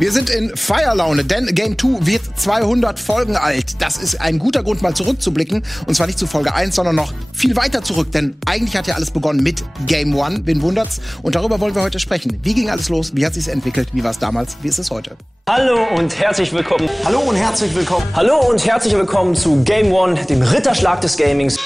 Wir sind in Feierlaune, denn Game 2 wird 200 Folgen alt. Das ist ein guter Grund, mal zurückzublicken. Und zwar nicht zu Folge 1, sondern noch viel weiter zurück. Denn eigentlich hat ja alles begonnen mit Game 1. Wen wundert's? Und darüber wollen wir heute sprechen. Wie ging alles los? Wie hat sich's entwickelt? Wie war es damals? Wie ist es heute? Hallo und herzlich willkommen. Hallo und herzlich willkommen. Hallo und herzlich willkommen zu Game One, dem Ritterschlag des Gamings.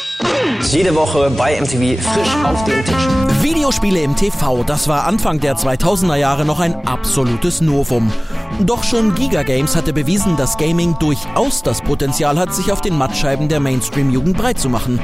Jede Woche bei MTV frisch auf dem Tisch. Videospiele im TV, das war Anfang der 2000er Jahre noch ein absolutes Novum. Doch schon Giga Games hatte bewiesen, dass Gaming durchaus das Potenzial hat, sich auf den Mattscheiben der Mainstream-Jugend breit zu machen.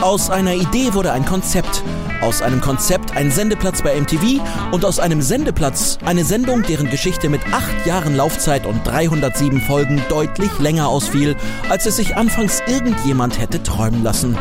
Aus einer Idee wurde ein Konzept. Aus einem Konzept ein Sendeplatz bei MTV und aus einem Sendeplatz eine Sendung, deren Geschichte mit acht Jahren Laufzeit und 307 Folgen deutlich länger ausfiel, als es sich anfangs irgendjemand hätte träumen lassen.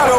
Hallo,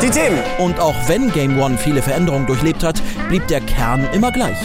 die Themen. Und auch wenn Game One viele Veränderungen durchlebt hat, blieb der Kern immer gleich.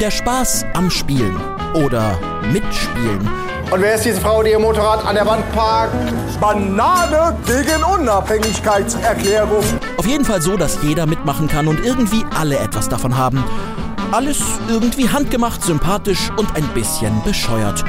Der Spaß am Spielen oder Mitspielen. Und wer ist diese Frau, die ihr Motorrad an der Wand parkt? Banane gegen Unabhängigkeitserklärung. Auf jeden Fall so, dass jeder mitmachen kann und irgendwie alle etwas davon haben. Alles irgendwie handgemacht, sympathisch und ein bisschen bescheuert.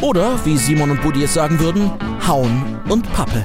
Oder, wie Simon und Buddy es sagen würden, Hauen und Pappe.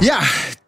Ja,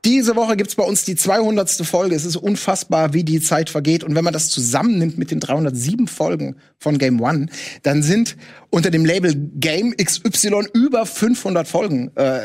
diese Woche gibt's bei uns die 200. Folge. Es ist unfassbar, wie die Zeit vergeht. Und wenn man das zusammennimmt mit den 307 Folgen von Game One, dann sind unter dem Label Game XY über 500 Folgen äh,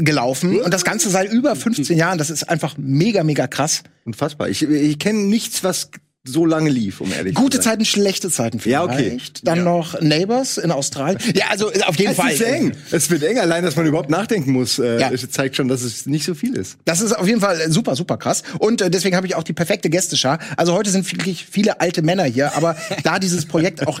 gelaufen. Und das Ganze seit über 15 Jahren. Das ist einfach mega, mega krass. Unfassbar. Ich, ich kenne nichts, was so lange lief, um ehrlich Gute zu sein. Zeiten, schlechte Zeiten vielleicht. Ja, okay. Dann Ja. noch Neighbors in Australien. Ja, also auf jeden Es Fall. ist eng. Es wird eng. Allein, dass man überhaupt nachdenken muss, äh, Ja. es zeigt schon, dass es nicht so viel ist. Das ist auf jeden Fall super, super krass. Und äh, deswegen habe ich auch die perfekte Gästeschar. Also heute sind wirklich viele alte Männer hier, aber da dieses Projekt auch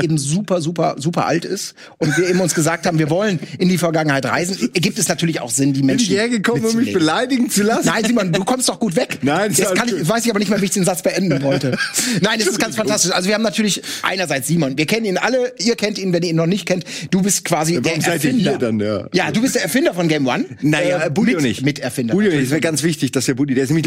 eben super, super, super alt ist und wir eben uns gesagt haben, wir wollen in die Vergangenheit reisen, gibt es natürlich auch Sinn, die Bin Menschen. ich hergekommen, um mich beleidigen zu lassen? Nein, Simon, du kommst doch gut weg. Nein, Jetzt kann ich, weiß ich aber nicht mehr, wie ich den Satz beenden wollte. Nein, es ist ganz fantastisch. Also wir haben natürlich einerseits Simon. Wir kennen ihn alle. Ihr kennt ihn, wenn ihr ihn noch nicht kennt. Du bist quasi der warum seid ihr Erfinder. hier dann, ja? ja, du bist der Erfinder von Game One. Naja, Äh, mit, nicht. Miterfinder. Budio nicht. Das wäre ganz wichtig, dass der Budi, der ist nämlich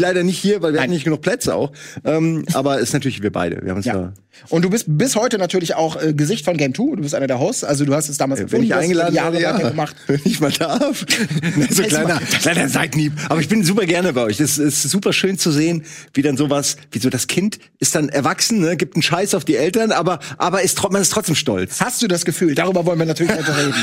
leider nicht hier, weil wir hatten Nein. nicht genug Plätze auch. Ähm, aber ist natürlich wir beide. Wir haben uns Ja. da, Und du bist bis heute natürlich auch äh, Gesicht von Game 2. Du bist einer der Hosts. Also du hast es damals wenn ich du hast es eingeladen Jahre ja. weitergemacht. Wenn ich mal darf. so kleiner, kleiner Seitenhieb. Aber ich bin super gerne bei euch. Es ist super schön zu sehen, wie dann sowas, wie so das Kind ist dann erwachsen, ne, gibt einen Scheiß auf die Eltern, aber, aber ist, man ist trotzdem stolz. Hast du das Gefühl? Darüber wollen wir natürlich heute reden.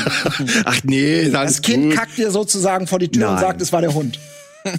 Ach nee, Das Kind gut. kackt dir sozusagen vor die Tür und Nein. sagt, es war der Hund.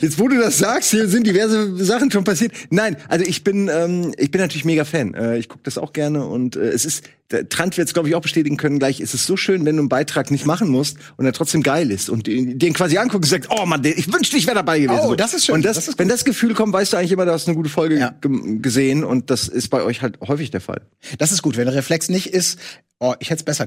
Jetzt, wo du das sagst, hier sind diverse Sachen schon passiert. Nein, also ich bin, ähm, ich bin natürlich mega Fan. Äh, ich gucke das auch gerne und äh, es ist, Trant wird es, glaube ich, auch bestätigen können gleich. Es ist so schön, wenn du einen Beitrag nicht machen musst und er trotzdem geil ist und den quasi anguckst und sagst, oh Mann, ich wünschte, ich wäre dabei gewesen. Oh, das ist schön, Und das, das ist wenn das Gefühl kommt, weißt du eigentlich immer, du hast eine gute Folge Ja. ge- gesehen und das ist bei euch halt häufig der Fall. Das ist gut. Wenn der Reflex nicht ist, oh, ich hätte es besser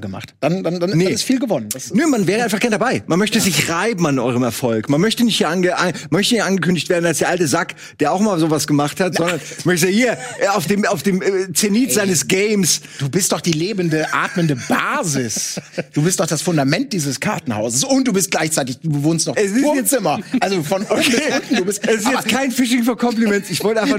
gemacht. Dann, dann, dann, Nee. dann ist viel gewonnen. Das, Nö, man wäre einfach gern dabei. Man möchte sich reiben an eurem Erfolg. Man möchte nicht hier ange an, möchte nicht angekündigt werden als der alte Sack, der auch mal sowas gemacht hat, sondern möchte hier äh, auf dem auf dem äh, Zenit seines Games. Du bist doch die lebende, atmende Basis. Du bist doch das Fundament dieses Kartenhauses. Und du bist gleichzeitig, du wohnst noch Es ist jetzt- Zimmer. Also von oben bis unten. Du bist, Es ist jetzt kein Fishing for Compliments. Ich wollte einfach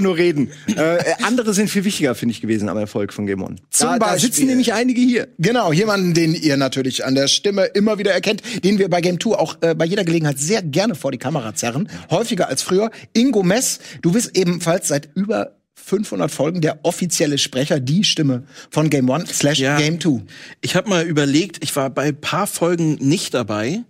nur reden. Äh, äh, andere sind viel wichtiger, finde ich, gewesen am Erfolg von Game On. Zum Da, da Beispiel- sitzen nämlich einige hier. Genau, jemanden, den ihr natürlich an der Stimme immer wieder erkennt, den wir bei Game 2 auch äh, bei jeder Gelegenheit sehr gerne vor die Kamera zerren. Häufiger als früher. Ingo Mess, du bist ebenfalls seit über 500 Folgen der offizielle Sprecher, die Stimme von Game 1 slash Ja. Game 2. Ich habe mal überlegt, ich war bei ein paar Folgen nicht dabei.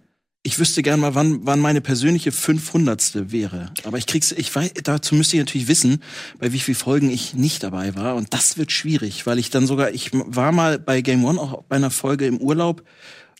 Ich wüsste gern mal, wann, wann meine persönliche 500. wäre. Aber ich krieg's, ich weiß, dazu müsste ich natürlich wissen, bei wie vielen Folgen ich nicht dabei war. Und das wird schwierig, weil ich dann sogar, ich war mal bei Game One auch bei einer Folge im Urlaub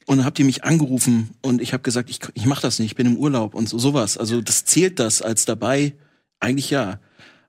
und habt ihr mich angerufen und ich habe gesagt, ich, ich mach das nicht, ich bin im Urlaub und so, sowas. Also das zählt das als dabei? Eigentlich ja.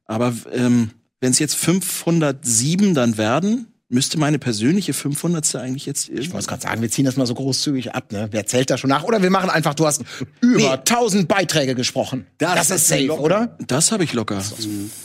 Aber ähm, wenn es jetzt 507 dann werden, müsste meine persönliche 500. eigentlich jetzt Ich wollte gerade sagen, wir ziehen das mal so großzügig ab, ne? Wer zählt da schon nach? Oder wir machen einfach, du hast über 1000 Beiträge gesprochen. Das, ist safe, locker. oder? Das habe ich locker.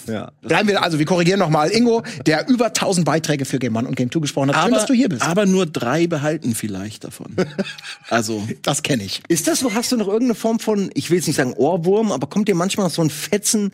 Ja. Bleiben wir, also wir korrigieren nochmal. Ingo, der über 1000 Beiträge für Game One und Game Two gesprochen hat. Schön, dass du hier bist. aber nur drei behalten vielleicht davon. also das kenne ich. Ist das so, hast du noch irgendeine Form von, ich will jetzt nicht sagen Ohrwurm, aber kommt dir manchmal noch so ein Fetzen?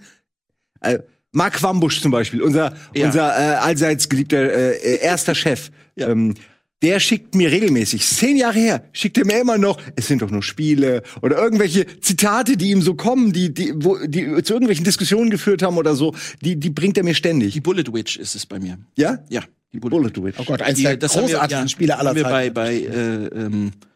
Äh, Mark Wambusch zum Beispiel, unser, Ja. unser äh, allseits geliebter äh, äh, erster Chef. Ähm, der schickt mir regelmäßig, zehn Jahre her, schickt er mir immer noch, es sind doch nur Spiele oder irgendwelche Zitate, die ihm so kommen, die, die, wo, die zu irgendwelchen Diskussionen geführt haben oder so, die, die bringt er mir ständig. die Bullet Witch ist es bei mir. Ja? Ja, die Bullet Witch. Oh Gott, eins der das haben wir- großartigsten ja, Spiele aller haben wir Zeiten. bei, bei äh, ähm,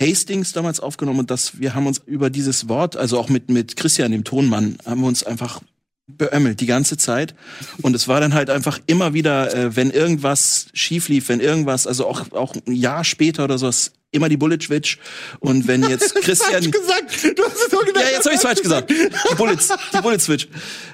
Hastings damals aufgenommen und das, wir haben uns über dieses Wort, also auch mit, mit Christian, dem Tonmann, haben wir uns einfach beömmelt die ganze Zeit. Und es war dann halt einfach immer wieder, äh, wenn irgendwas schief lief, wenn irgendwas, also auch, auch ein Jahr später oder sowas, immer die Bullet Switch. Und wenn jetzt Christian. gesagt, du hast es doch gedacht. Ja, jetzt habe ich falsch gesagt. Die Bullets, die Bullet Switch.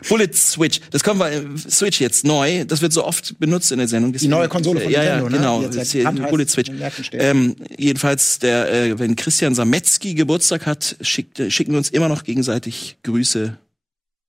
Bullet Switch. Das kommen wir äh, Switch jetzt neu. Das wird so oft benutzt in der Sendung. Die neue Konsole von ja, ja, Nintendo, ne? genau. Die jetzt Hand heißt, Bullet Switch. Ähm, jedenfalls, der, äh, wenn Christian Sametzky Geburtstag hat, schickt, äh, schicken wir uns immer noch gegenseitig Grüße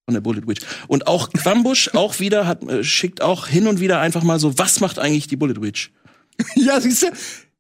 von der Bullet Witch. Und auch Quambusch auch wieder hat, äh, schickt auch hin und wieder einfach mal so, was macht eigentlich die Bullet Witch? Ja, siehst du,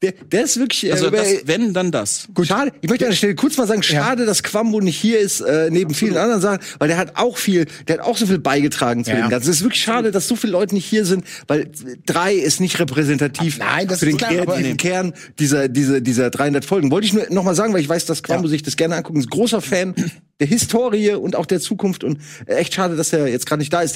der, der ist wirklich. äh, Also das, wenn, dann das. Schade. Ich möchte an der Stelle kurz mal sagen, schade, dass Quambo nicht hier ist, äh, neben vielen anderen Sachen, weil der hat auch viel, der hat auch so viel beigetragen zu Ja. dem Ganzen. Es ist wirklich schade, dass so viele Leute nicht hier sind, weil drei ist nicht repräsentativ Ach, nein, das für den klar, aber- kreativen Kern dieser, dieser, dieser 300 Folgen. Wollte ich nur noch mal sagen, weil ich weiß, dass Quambo Ja. sich das gerne anguckt. Ist großer Fan der Historie und auch der Zukunft und äh, echt schade, dass er jetzt gerade nicht da ist.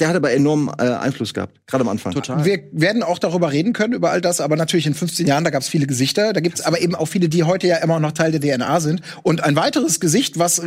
Der hat aber enormen äh, Einfluss gehabt, gerade am Anfang. Total. Wir werden auch darüber reden können, über all das, aber natürlich in 15 Jahren, da gab es viele Gesichter, da gibt es aber eben auch viele, die heute ja immer noch Teil der DNA sind. Und ein weiteres Gesicht, was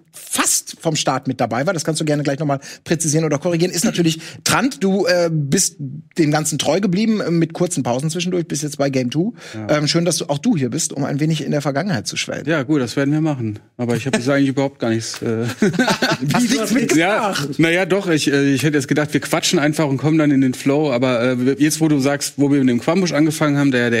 fast vom Start mit dabei war, das kannst du gerne gleich nochmal präzisieren oder korrigieren, ist natürlich Trant. Du äh, bist dem Ganzen treu geblieben, äh, mit kurzen Pausen zwischendurch, bis jetzt bei Game 2. Ähm, schön, dass du auch du hier bist, um ein wenig in der Vergangenheit zu schwelgen. Ja, gut, das werden wir machen. Aber ich habe jetzt eigentlich überhaupt gar nichts. Äh, Hast nichts mitgebracht. ja, naja, doch. Ich, äh, ich hätte jetzt gedacht, wir quatschen einfach und kommen dann in den Flow. Aber äh, jetzt, wo du sagst, wo wir mit dem Quambusch angefangen haben, der der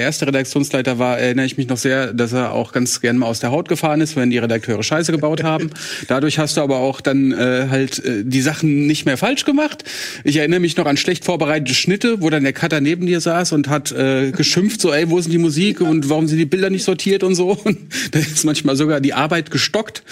erste Redaktionsleiter war, erinnere ich mich noch sehr, dass er auch ganz gerne mal aus der Haut gefahren ist, wenn die Redakteure Scheiße gebaut haben. Dadurch hast du aber auch dann äh, halt äh, die Sachen nicht mehr falsch gemacht. Ich erinnere mich noch an schlecht vorbereitete Schnitte, wo dann der Cutter neben dir saß und hat äh, geschimpft, so, ey, wo ist denn die Musik und warum sind die Bilder nicht sortiert und so. Und da ist manchmal sogar die Arbeit gestockt.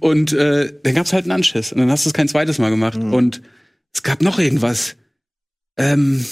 Und äh, dann gab's halt einen Anschiss. Und dann hast du es kein zweites Mal gemacht. Und es gab noch irgendwas. Ähm,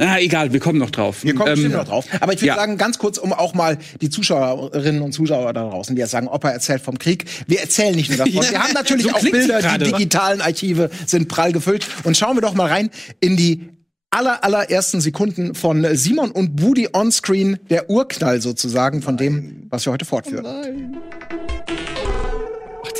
na, egal, wir kommen noch drauf. Wir kommen ähm, bestimmt noch drauf. Aber ich würde ja. sagen, ganz kurz, um auch mal die Zuschauerinnen und Zuschauer da draußen, die jetzt sagen, Opa erzählt vom Krieg. Wir erzählen nicht nur davon. Ja, wir haben natürlich so auch Bilder, gerade. die digitalen Archive sind prall gefüllt. Und schauen wir doch mal rein in die aller, allerersten Sekunden von Simon und Budi onscreen, der Urknall sozusagen von dem, was wir heute fortführen. Ach,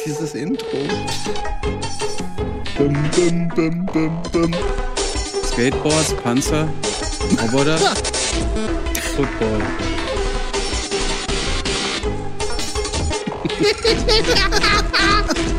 dieses Intro. Skateboards, Panzer, Roboter, Football.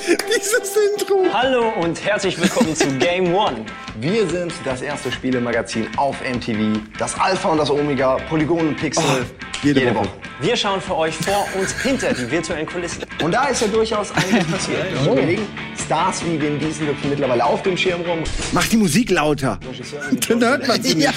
Dieses Intro. Hallo und herzlich willkommen zu Game One. Wir sind das erste Spielemagazin auf MTV. Das Alpha und das Omega, Polygon und Pixel. jede Woche. Wir schauen für euch vor und hinter die virtuellen Kulissen. Und da ist ja durchaus einiges passiert. Wir überlegen, Stars wie Vin Diesel hüpfen mittlerweile auf dem Schirm rum. Mach die Musik lauter. Dann hört man sie nicht.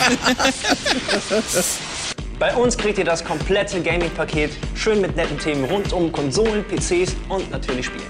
Bei uns kriegt ihr das komplette Gaming-Paket, schön mit netten Themen rund um Konsolen, PCs und natürlich Spiele.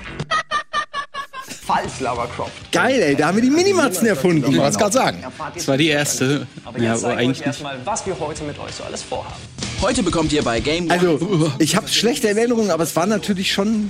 Falls Lara Croft. Geil, ey, da haben wir die Minimatzen erfunden. Ich wollte es gerade sagen. Das war die erste. Aber Ja, jetzt aber zeige ich eigentlich erstmal, was wir heute mit euch so alles vorhaben. Heute bekommt ihr bei Game One. Also, ich habe schlechte Erinnerungen, aber es war natürlich schon.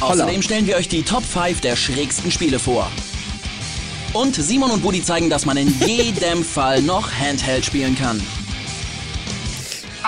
Außerdem stellen wir euch die Top 5 der schrägsten Spiele vor. Und Simon und Buddy zeigen, dass man in jedem Fall noch Handheld spielen kann.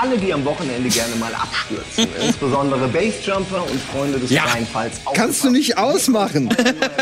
Alle, die am Wochenende gerne mal abstürzen. Insbesondere Basejumper und Freunde des Ja. freien Falls. Kannst du nicht ausmachen.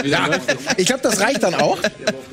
Ja, ich glaube, das reicht dann auch.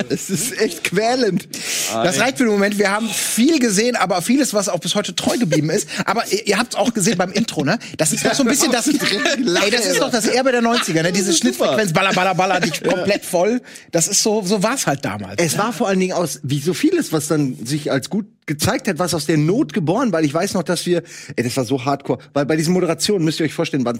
Es ist echt quälend. Das reicht für den Moment. Wir haben viel gesehen, aber vieles, was auch bis heute treu geblieben ist. Aber ihr, ihr habt es auch gesehen beim Intro, ne? Das ist doch so ein bisschen das. Ey, das ist doch das Erbe der 90er, ne? Diese Schnittfrequenz, baller, baller, baller, die komplett voll. Das ist so, so war's halt damals. Es war vor allen Dingen aus, wie so vieles, was dann sich als gut gezeigt hat, was aus der Not geboren, weil ich weiß noch, dass wir, ey, das war so hardcore, weil bei diesen Moderationen, müsst ihr euch vorstellen, waren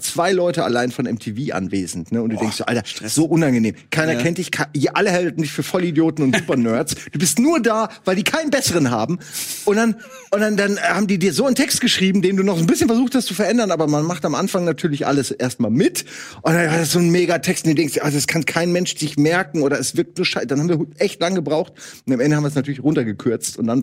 zwei Leute allein von MTV anwesend, ne? Und du denkst so, Alter, so unangenehm. Keiner kennt dich, ihr alle halten dich für Vollidioten und Supernerds. du bist nur da, weil die keinen besseren haben. Und dann, und dann, dann haben die dir so einen Text geschrieben, den du noch ein bisschen versucht hast zu verändern, aber man macht am Anfang natürlich alles erstmal mit. Und dann war das so ein mega Text, und du denkst, also das kann kein Mensch sich merken oder es wirkt nur scheiße. Dann haben wir echt lang gebraucht. Und am Ende haben wir es natürlich runtergekürzt und dann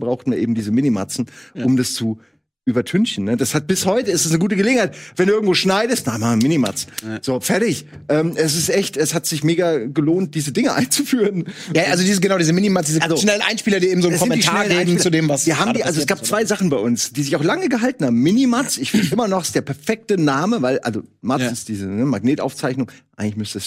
brauchten wir eben diese Minimatzen, um das zu übertünchen. Ne? Das hat bis heute ist es eine gute Gelegenheit, wenn du irgendwo schneidest, na mal Minimatz. So fertig. Ähm, es ist echt, es hat sich mega gelohnt, diese Dinge einzuführen. Ja, also diese, genau, diese Minimats, diese Also, schnellen Einspieler, die eben so einen Kommentar geben zu dem, was Wir haben die, also es gab ist, zwei Sachen bei uns, die sich auch lange gehalten haben. Minimatz, ich finde immer noch, ist der perfekte Name, weil, also Matz Ja. ist diese ne, Magnetaufzeichnung, eigentlich müsste es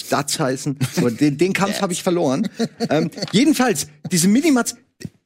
Stats heißen, aber den, den Kampf habe ich verloren. ähm, jedenfalls, diese Minimatz,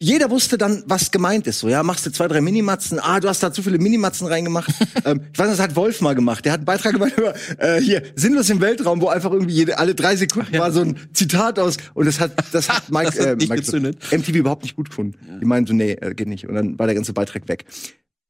jeder wusste dann, was gemeint ist. So, ja, machst du zwei, drei Minimatzen. Ah, du hast da zu viele Minimatzen reingemacht. ähm, ich weiß, das hat Wolf mal gemacht. Der hat einen Beitrag gemacht über äh, hier sinnlos im Weltraum, wo einfach irgendwie jede, alle drei Sekunden war so ein Zitat aus und das hat das hat Mike, Das hat äh, nicht Mike gezündet. MTV überhaupt nicht gut gefunden. Die meinen so, nee, äh, geht nicht. Und dann war der ganze Beitrag weg.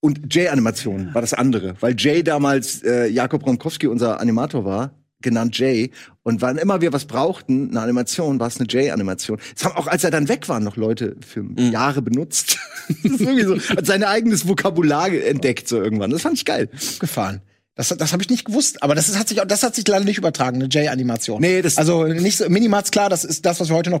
Und Jay-Animation war das andere, weil Jay damals äh, Jakob Romkowski unser Animator war, genannt Jay. Und wann immer wir was brauchten, eine Animation, war es eine Jay-Animation. Das haben auch, als er dann weg war, noch Leute für Jahre benutzt. das ist irgendwie so, hat sein eigenes Vokabular entdeckt so irgendwann. Das fand ich geil. gefahren. Das, das habe ich nicht gewusst, aber das ist, hat sich auch, das hat sich leider nicht übertragen, eine J-Animation. Nee, das- also nicht so, Minimats klar, das ist das, was wir heute noch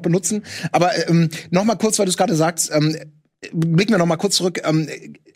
benutzen. Aber ähm, noch mal kurz, weil du es gerade sagst, ähm, blicken wir noch mal kurz zurück. Ähm,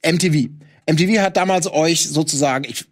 MTV. MTV hat damals euch sozusagen, ich,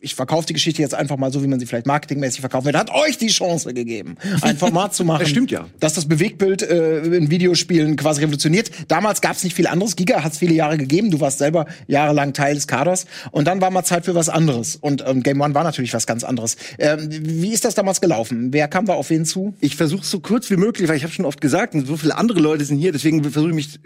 ich verkaufe die Geschichte jetzt einfach mal so, wie man sie vielleicht marketingmäßig verkaufen will, hat euch die Chance gegeben, ein Format zu machen. Das stimmt ja. Dass das Bewegtbild äh, in Videospielen quasi revolutioniert. Damals gab es nicht viel anderes. Giga hat es viele Jahre gegeben. Du warst selber jahrelang Teil des Kaders. Und dann war mal Zeit für was anderes. Und ähm, Game One war natürlich was ganz anderes. Ähm, wie ist das damals gelaufen? Wer kam da auf wen zu? Ich versuche so kurz wie möglich, weil ich habe schon oft gesagt, und so viele andere Leute sind hier, deswegen versuche ich mich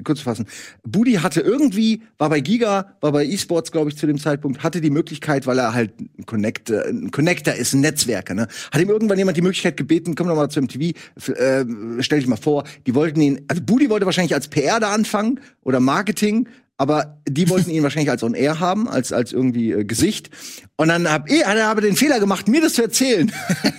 kurz zu fassen. Budi hatte irgendwie, war bei Giga, war bei eSports, glaube ich, zu dem Zeitpunkt, hatte die Möglichkeit, weil er halt ein Connector, ein Connector ist, ein Netzwerker, ne? Hat ihm irgendwann jemand die Möglichkeit gebeten, komm doch mal zum MTV, äh, stell dich mal vor, die wollten ihn, also Budi wollte wahrscheinlich als PR da anfangen oder Marketing, aber die wollten ihn wahrscheinlich als On Air haben, als als irgendwie äh, Gesicht. Und dann hab ich, hat er aber den Fehler gemacht, mir das zu erzählen.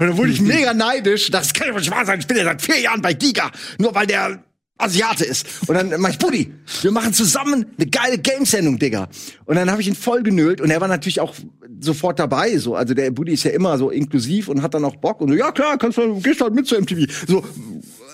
und dann wurde ich mega neidisch. Das kann doch nicht wahr sein. Ich bin ja seit vier Jahren bei Giga, nur weil der Asiate ist. Und dann mach ich, Buddy, wir machen zusammen eine geile Gamesendung, Digga. Und dann habe ich ihn voll genölt und er war natürlich auch sofort dabei. So, also der Buddy ist ja immer so inklusiv und hat dann auch Bock und so, ja klar, kannst du gehst halt mit zu MTV. So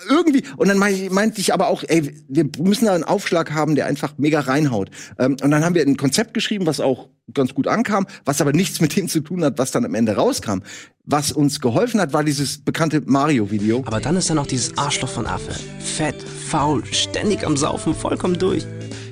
irgendwie. Und dann mein- meinte ich aber auch, ey, wir müssen da einen Aufschlag haben, der einfach mega reinhaut. Ähm, und dann haben wir ein Konzept geschrieben, was auch ganz gut ankam, was aber nichts mit dem zu tun hat, was dann am Ende rauskam. Was uns geholfen hat, war dieses bekannte Mario-Video. Aber dann ist da noch dieses Arschloch von Affe. Fett, faul, ständig am Saufen, vollkommen durch.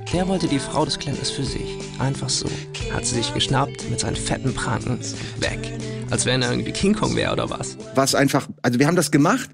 Claire wollte die Frau des Klempners für sich. Einfach so. Hat sie sich geschnappt, mit seinen fetten Pranken. Weg. Als wenn er irgendwie King Kong wäre oder was. was einfach, also wir haben das gemacht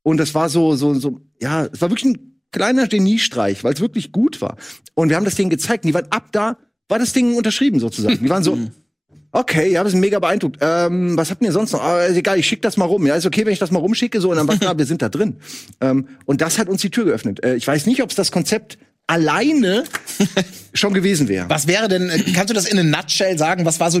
und das war so, so, so, ja, es war wirklich ein kleiner Geniestreich, weil es wirklich gut war. Und wir haben das Ding gezeigt und die waren ab da, war das Ding unterschrieben sozusagen. Die waren so, okay, ja, wir sind mega beeindruckt. Ähm, was habt ihr sonst noch? Ah, ist egal, ich schick das mal rum. Ja, ist okay, wenn ich das mal rumschicke, so, und dann war klar, wir sind da drin. Ähm, und das hat uns die Tür geöffnet. Äh, ich weiß nicht, ob es das Konzept alleine schon gewesen wäre. Was wäre denn, äh, kannst du das in a nutshell sagen? Was war so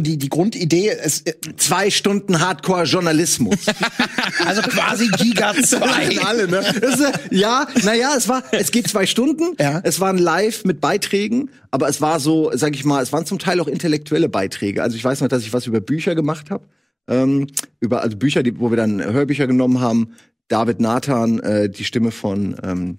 die, die Grundidee? Es, äh, Zwei Stunden Hardcore-Journalismus. also quasi Giga 2. Lachen alle, ne? Das ist, äh, ja, naja, es war, es geht zwei Stunden. Ja. Es waren live mit Beiträgen, aber es war so, sag ich mal, es waren zum Teil auch intellektuelle Beiträge. Also ich weiß noch, dass ich was über Bücher gemacht habe. Ähm, über, also Bücher, die, wo wir dann Hörbücher genommen haben. David Nathan, äh, die Stimme von ähm,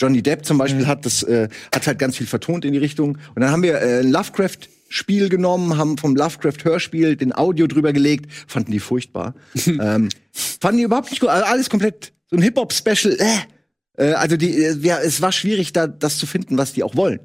Johnny Depp zum Beispiel hat das äh, hat halt ganz viel vertont in die Richtung. Und dann haben wir äh, ein Lovecraft Spiel genommen, haben vom Lovecraft Hörspiel den Audio drüber gelegt, fanden die furchtbar. ähm, fanden die überhaupt nicht gut. Also alles komplett so ein Hip Hop Special. Äh. Äh, also die, äh, ja, es war schwierig da das zu finden, was die auch wollen.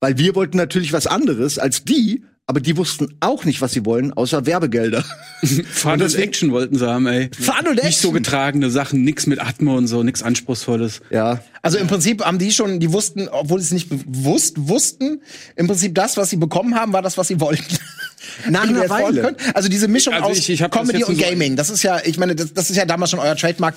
Weil wir wollten natürlich was anderes als die, aber die wussten auch nicht, was sie wollen, außer Werbegelder. Fun Und Action wollten sie haben, ey. Fun und Nicht so Action. getragene Sachen, nix mit Atmo und so, nix Anspruchsvolles. Ja. Also im Prinzip haben die schon, die wussten, obwohl sie es nicht bewusst wussten, im Prinzip das, was sie bekommen haben, war das, was sie wollten. Nach einer Weile. können. Also diese Mischung Also aus ich- ich Comedy und so- Gaming, das ist ja, ich meine, das, das ist ja damals schon euer Trademark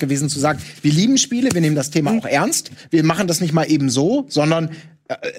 gewesen, zu sagen, wir lieben Spiele, wir nehmen das Thema Mhm. auch ernst, wir machen das nicht mal eben so, sondern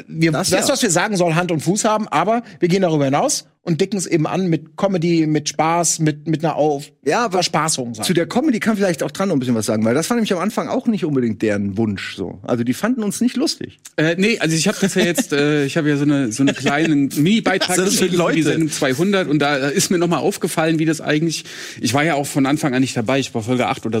wir, das, Das ja. was wir sagen, soll Hand und Fuß haben, aber wir gehen darüber hinaus und dicken es eben an mit Comedy, mit Spaß, mit, mit einer Auf Ja, aber Verspaßung. Zu der Comedy kann vielleicht auch dran noch ein bisschen was sagen, weil das war nämlich am Anfang auch nicht unbedingt deren Wunsch so. Also die fanden uns nicht lustig. Äh, nee, also ich habe das ja jetzt, äh, ich habe ja so eine so eine kleinen Mini-Beitrag geschrieben für die Leute? Sendung 200 und da ist mir noch mal aufgefallen, wie das eigentlich. Ich war ja auch von Anfang an nicht dabei, ich war Folge 8 oder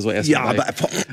so erst dabei.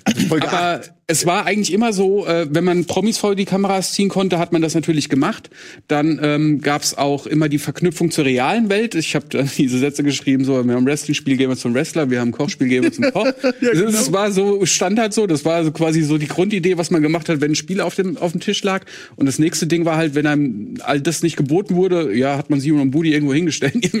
also Folge Aber es war eigentlich immer so, äh, wenn man Promis vor die Kameras ziehen konnte, hat man das natürlich gemacht. Dann ähm, gab es auch immer die Verknüpfung zur realen Welt. Ich habe dann diese Sätze geschrieben, so, wir haben Wrestling-Spiel, gehen wir zum Wrestler, wir haben Kochspiel, gehen wir zum Koch. genau. Das war so Standard so, das war so quasi so die Grundidee, was man gemacht hat, wenn ein Spiel auf dem, auf dem Tisch lag. Und das nächste Ding war halt, wenn einem all das nicht geboten wurde, ja, hat man Simon und Budi irgendwo hingestellt, ihm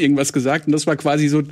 irgendwas gesagt. Und das war quasi so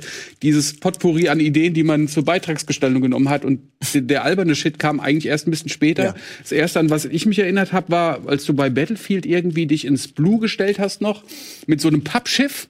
dieses Potpourri an Ideen, die man zur Beitragsgestaltung genommen hat. Und der, der alberne Shit kam eigentlich erst ein bisschen später. Ja. Das erste, an was ich mich erinnert habe, war, als du bei Battlefield irgendwie dich ins Blue gestellt hast noch, mit so einem Pappschiff.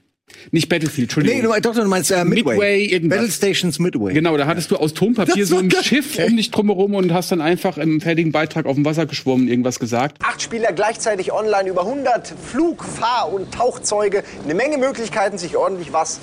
Nicht Battlefield, Entschuldigung. Nee, du, doch, du meinst äh, Midway. Midway, irgendwas. Battle Stations Midway. Genau, da hattest du aus Tonpapier so ein. Schiff um dich drumherum und hast dann einfach im fertigen Beitrag auf dem Wasser geschwommen, irgendwas gesagt. Acht Spieler gleichzeitig online, über 100 Flug-, Fahr- und Tauchzeuge. Eine Menge Möglichkeiten, sich ordentlich was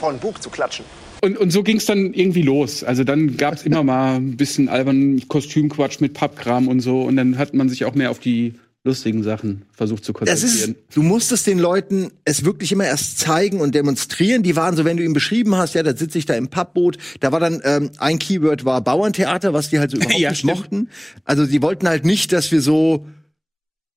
von Bug zu klatschen. Und, und so ging's dann irgendwie los. Also dann gab's immer mal ein bisschen albernen Kostümquatsch mit Pappkram und so. Und dann hat man sich auch mehr auf die lustigen Sachen versucht zu konzentrieren. ist, du musstest den Leuten es wirklich immer erst zeigen und demonstrieren. Die waren so, wenn du ihm beschrieben hast, ja, da sitze ich da im Pappboot. Da war dann ähm, ein Keyword war Bauerntheater, was die halt so überhaupt Ja, nicht stimmt. mochten. Also die wollten halt nicht, dass wir so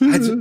halt so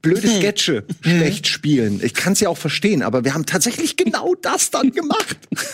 blöde Sketche schlecht spielen. Ich kann es ja auch verstehen, aber wir haben tatsächlich genau das dann gemacht.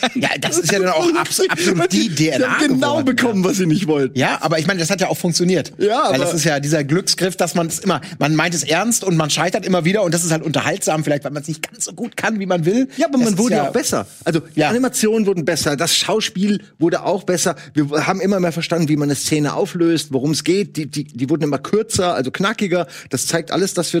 Ja, das ist ja dann auch abs absolut die DNA haben genau geworden, bekommen, was sie nicht wollten. Ja, aber ich meine, das hat ja auch funktioniert. Ja, Weil aber- das ist ja dieser Glücksgriff, dass man es immer, man meint es ernst und man scheitert immer wieder und das ist halt unterhaltsam, vielleicht, weil man es nicht ganz so gut kann, wie man will. Ja, aber Das man wurde ja auch besser. Also die Ja. Animationen wurden besser, das Schauspiel wurde auch besser. Wir haben immer mehr verstanden, wie man eine Szene auflöst, worum es geht. Die, die, die wurden immer kürzer, also knackiger. Das zeigt alles, dass wir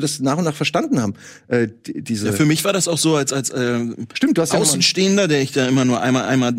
das nach und nach verstanden haben. Äh, die, diese Ja, für mich war das auch so, als, als äh, Stimmt, du hast ja Außenstehender, der ich da immer nur einmal, einmal,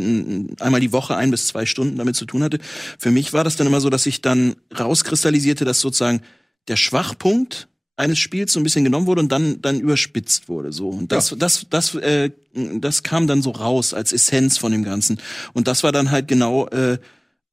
einmal die Woche ein bis zwei Stunden damit zu tun hatte. Für mich war das dann immer so, dass ich dann rauskristallisierte, dass sozusagen der Schwachpunkt eines Spiels so ein bisschen genommen wurde und dann dann überspitzt wurde so und das das das äh, das kam dann so raus als Essenz von dem Ganzen und das war dann halt genau äh,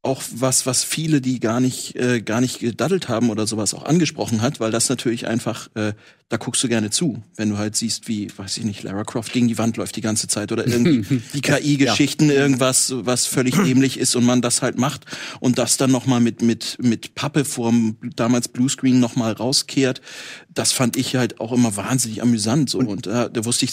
auch was, was viele, die gar nicht, äh, gar nicht gedaddelt haben oder sowas auch angesprochen hat, weil das natürlich einfach, äh, da guckst du gerne zu, wenn du halt siehst, wie, weiß ich nicht, Lara Croft gegen die Wand läuft die ganze Zeit oder irgendwie die KI-Geschichten, irgendwas, was völlig dämlich ist und man das halt macht und das dann noch mal mit, mit, mit Pappe vorm damals Bluescreen noch mal rauskehrt, das fand ich halt auch immer wahnsinnig amüsant so. Und da, da wusste ich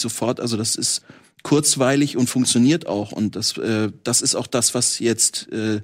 sofort, also das ist kurzweilig und funktioniert auch und das, äh, das ist auch das, was jetzt äh,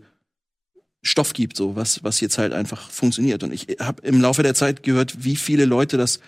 Stoff gibt, so was, was jetzt halt einfach funktioniert. Und ich habe im Laufe der Zeit gehört, wie viele Leute das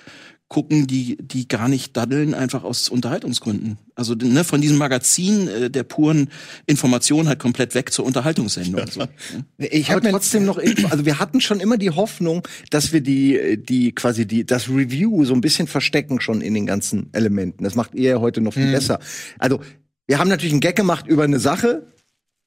gucken, die, die gar nicht daddeln, einfach aus Unterhaltungsgründen. Also ne, von diesem Magazin äh, der puren Information halt komplett weg zur Unterhaltungssendung. So. Ich habe mir trotzdem noch, also wir hatten schon immer die Hoffnung, dass wir die, die quasi die, das Review so ein bisschen verstecken schon in den ganzen Elementen. Das macht ihr ja heute noch Mhm. viel besser. Also wir haben natürlich einen Gag gemacht über eine Sache,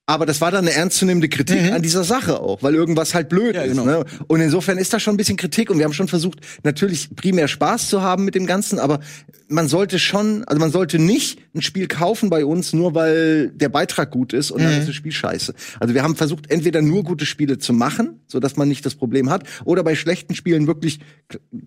aber das war dann eine ernstzunehmende Kritik Mhm. an dieser Sache auch, weil irgendwas halt blöd Ja, ist. genau. Ne? Und insofern ist da schon ein bisschen Kritik und wir haben schon versucht, natürlich primär Spaß zu haben mit dem Ganzen, aber man sollte schon, also man sollte nicht ein Spiel kaufen bei uns, nur weil der Beitrag gut ist und dann Mhm. ist das Spiel scheiße. Also wir haben versucht, entweder nur gute Spiele zu machen, so dass man nicht das Problem hat, oder bei schlechten Spielen wirklich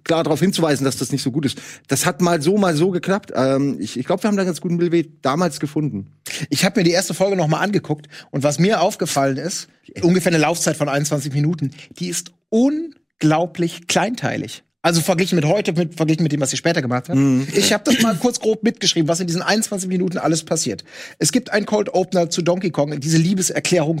klar darauf hinzuweisen, dass das nicht so gut ist. Das hat mal so, mal so geklappt. Ähm, ich ich glaube, wir haben da einen ganz guten Mittelweg damals gefunden. Ich habe mir die erste Folge noch mal angeguckt und was mir aufgefallen ist, ungefähr eine Laufzeit von 21 Minuten, die ist unglaublich kleinteilig. Also verglichen mit heute, mit, verglichen mit dem, was sie später gemacht haben. Ich habe das mal kurz grob mitgeschrieben, was in diesen 21 Minuten alles passiert. Es gibt einen Cold Opener zu Donkey Kong, diese Liebeserklärung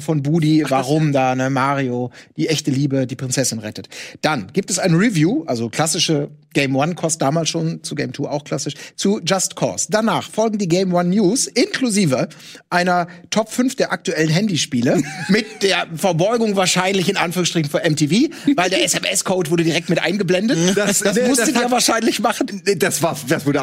von Budi, warum da ne, Mario die echte Liebe die Prinzessin rettet. Dann gibt es ein Review, also klassische Game One Kost damals schon, zu Game Two auch klassisch, zu Just Cause. Danach folgen die Game One News inklusive einer Top 5 der aktuellen Handyspiele mit der Verbeugung wahrscheinlich in Anführungsstrichen für MTV, weil der SMS-Code wurde direkt mit eingeblendet. Das, das nee, musstet das ihr wahrscheinlich machen. Das war, das wurde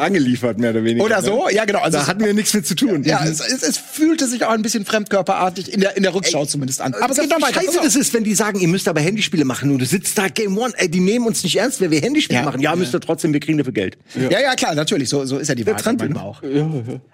angeliefert, mehr oder weniger. Oder so? Ne? Ja, genau. Also da hatten wir nichts mit zu tun. Ja, es, es, es fühlte sich auch ein bisschen fremdkörperartig in der, in der Rückschau zumindest an. Aber es geht noch weiter. Scheiße, das ist, wenn die sagen, ihr müsst aber Handyspiele machen und du sitzt da Game One, ey, die nehmen uns nicht ernst, wer wir Handyspiele Ja. machen. Ja, müsst ihr trotzdem, wir kriegen dafür Geld. Ja, ja, klar, natürlich. So, so ist ja die Wahrheit Trant- manchmal auch.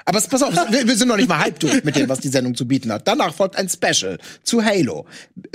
Aber es, pass auf, wir, wir sind noch nicht mal halb durch mit dem, was die Sendung zu bieten hat. Danach folgt ein Special zu Halo.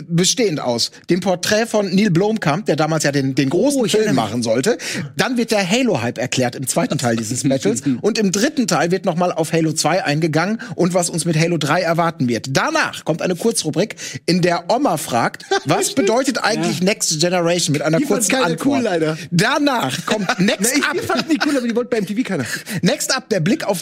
Bestehend aus dem Porträt von Neil Blomkamp, der damals ja den, den großen Film machen sollte. Dann wird der Halo-Hype erklärt im zweiten Teil dieses Specials. Und im dritten Teil wird nochmal auf Halo 2 eingegangen und was uns mit Halo 3 erwarten wird. Danach kommt eine Kurzrubrik, in der Oma fragt, was bedeutet eigentlich Next Generation mit einer Die kurzen Antwort. cool, leider. Danach kommt Next Ich, Up. ich fand die cool, aber die wollte bei MTV keiner. Next up der Blick auf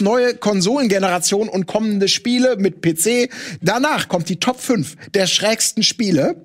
neue Konsolengenerationen und kommende Spiele mit PC. Danach kommt die Top 5 der schrägsten Spiele.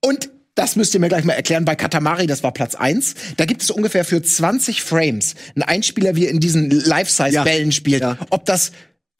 Und das müsst ihr mir gleich mal erklären. Bei Katamari, das war Platz 1. Da gibt es ungefähr für 20 Frames einen Einspieler, wie er in diesen Life-Size-Bällen spielt. Ja. Ob das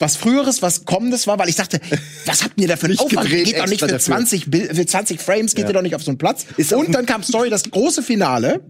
was früheres, was kommendes war, weil ich dachte, was habt ihr da für einen Nicht Aufwand? gedreht Geht doch nicht für dafür. 20, Bil- für 20 Frames, geht ihr doch nicht auf so einen Platz. Ist Und dann kam Story, das große Finale.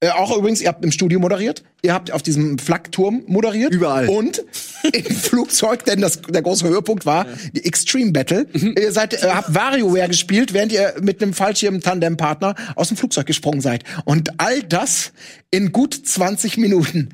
Äh, auch übrigens, ihr habt im Studio moderiert, ihr habt auf diesem Flakturm moderiert. Überall. Und im Flugzeug, denn das, der große Höhepunkt war die Extreme Battle. Ihr seid, äh, habt WarioWare gespielt, während ihr mit einem Fallschirm-Tandem-Partner aus dem Flugzeug gesprungen seid. Und all das in gut 20 Minuten.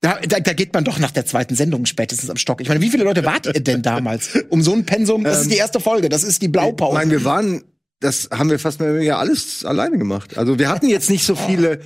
Da, da, da geht man doch nach der zweiten Sendung spätestens am Stock. Ich meine, wie viele Leute wart ihr denn damals? Um so ein Pensum, das ist die erste Folge, das ist die Ich Blaupause. meine, wir waren, das haben wir fast mehr oder weniger alles alleine gemacht. Also wir hatten jetzt nicht so viele,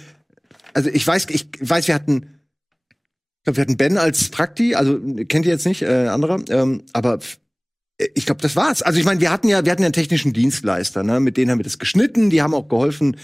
also ich weiß, ich weiß, wir hatten, ich glaube, wir hatten Ben als Prakti, also kennt ihr jetzt nicht, äh, anderer, ähm, aber äh, ich glaube, das war's. Also ich meine, wir hatten ja, wir hatten ja einen technischen Dienstleister, ne? mit denen haben wir das geschnitten, die haben auch geholfen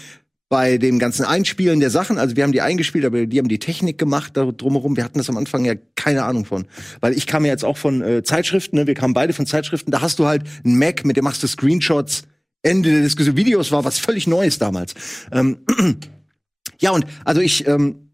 bei dem ganzen Einspielen der Sachen. Also wir haben die eingespielt, aber die haben die Technik gemacht da drumherum. Wir hatten das am Anfang ja keine Ahnung von, weil ich kam ja jetzt auch von äh, Zeitschriften. Ne? Wir kamen beide von Zeitschriften. Da hast du halt einen Mac, mit dem machst du Screenshots. Ende der Diskussion. Videos war was völlig Neues damals. Ähm, ja und also ich ähm,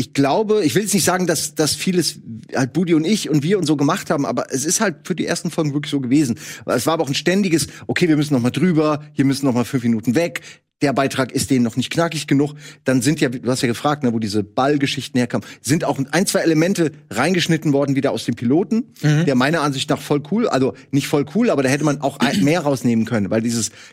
ich glaube, ich will jetzt nicht sagen, dass, dass vieles halt Budi und ich und wir und so gemacht haben, aber es ist halt für die ersten Folgen wirklich so gewesen. Es war aber auch ein ständiges, okay, wir müssen noch mal drüber, hier müssen noch mal fünf Minuten weg. Der Beitrag ist denen noch nicht knackig genug. Dann sind ja, du hast ja gefragt, ne, wo diese Ballgeschichten herkamen, sind auch ein, zwei Elemente reingeschnitten worden wieder aus dem Piloten, der meiner Ansicht nach voll cool, also nicht voll cool, aber da hätte man auch mehr rausnehmen können, weil dieses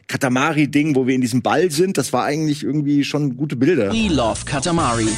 Katamari-Ding, wo wir in diesem Ball sind, das war eigentlich irgendwie schon gute Bilder. We love Katamari.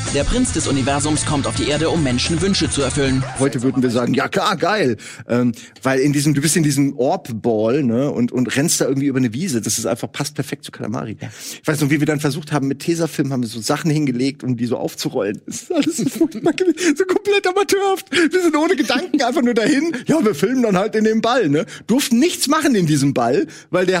Der Prinz des Universums kommt auf die Erde, um Menschen Wünsche zu erfülüllen. Heute würden wir sagen, ja klar, geil. Ähm, weil in diesem, du bist in diesem Orb-Ball, ne, und, und rennst da irgendwie über eine Wiese. Das ist einfach, passt perfekt zu Kalamari. Ich weiß noch, wie wir dann versucht haben, mit Tesafilm haben wir so Sachen hingelegt, um die so aufzurollen. Das ist alles so, so komplett amateurhaft. Wir sind ohne Gedanken einfach nur dahin. Ja, wir filmen dann halt in dem Ball, ne. Durften nichts machen in diesem Ball, weil der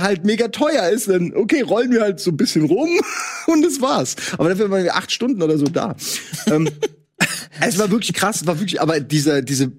halt mega teuer ist. Dann, okay, rollen wir halt so ein bisschen rum und das war's. Aber dafür waren wir acht Stunden oder so da. Ähm, es war wirklich krass, war wirklich, aber diese, diese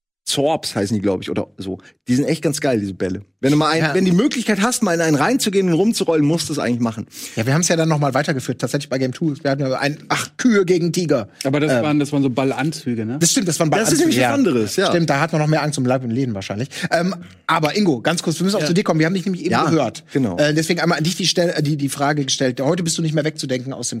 Zorps heißen die, glaube ich, oder so. Die sind echt ganz geil, diese Bälle. Wenn du mal ein, Ja. wenn die Möglichkeit hast, mal in einen reinzugehen und rumzurollen, musst du es eigentlich machen. Ja, wir haben es ja dann noch mal weitergeführt, tatsächlich bei Game 2. Wir hatten ja ein, ach, Kühe gegen Tiger. Aber das, waren, das waren so Ballanzüge, ne? Das stimmt, das waren Das ist nämlich was anderes, ja. Stimmt, da hat man noch mehr Angst um Leib und Leben wahrscheinlich. Ähm, aber Ingo, ganz kurz, wir müssen auch zu dir kommen. Wir haben dich nämlich eben Ja, gehört. genau. Äh, deswegen einmal an dich die, Stell äh, die, die Frage gestellt. Heute bist du nicht mehr wegzudenken aus dem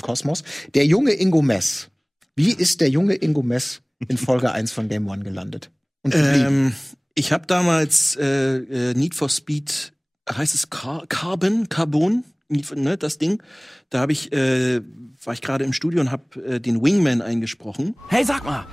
Kosmos. Der junge Ingo Mess. Wie ist der junge Ingo Mess in Folge 1 von Game One gelandet? Und? Ähm, ich habe damals äh, äh, Need for Speed, heißt es Car Carbon, Carbon, Need for- ne, das Ding. Da habe ich, äh, war ich gerade im Studio und habe äh, den Wingman eingesprochen. Hey, sag mal,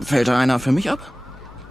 fällt da einer für mich ab?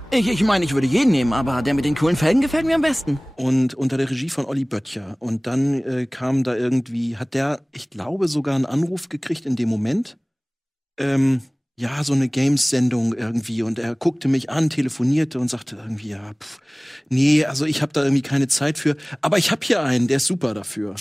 Ich, ich meine, ich würde jeden nehmen, aber der mit den coolen Felgen gefällt mir am besten. und unter der Regie von Olli Böttcher. Und dann äh, kam da irgendwie, hat der, ich glaube, sogar einen Anruf gekriegt in dem Moment. Ähm, ja, so eine Games-Sendung irgendwie. Und er guckte mich an, telefonierte und sagte irgendwie, ja, pff, nee, also ich habe da irgendwie keine Zeit für. Aber ich habe hier einen, der ist super dafür.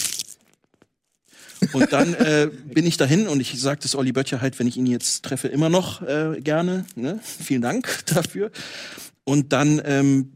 Und dann äh, bin ich dahin und ich sagte es Olli Böttcher halt, wenn ich ihn jetzt treffe, immer noch äh, gerne. Ne? Vielen Dank dafür. Und dann ähm,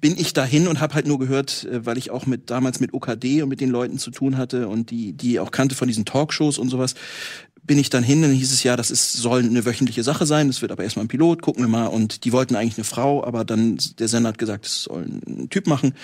bin ich dahin und habe halt nur gehört, äh, weil ich auch mit damals mit OKD und mit den Leuten zu tun hatte und die die auch kannte von diesen Talkshows und sowas, bin ich dann hin, dann hieß es ja, das ist, soll eine wöchentliche Sache sein, das wird aber erstmal ein Pilot, gucken wir mal. Und die wollten eigentlich eine Frau, aber dann der Sender hat gesagt, es soll ein Typ machen.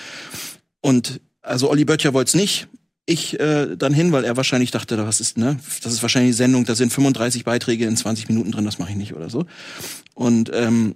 Und also Olli Böttcher wollte es nicht. Ich äh, dann hin, weil er wahrscheinlich dachte, was ist, ne? Das ist wahrscheinlich die Sendung, da sind 35 Beiträge in 20 Minuten drin, das mache ich nicht oder so. Und ähm,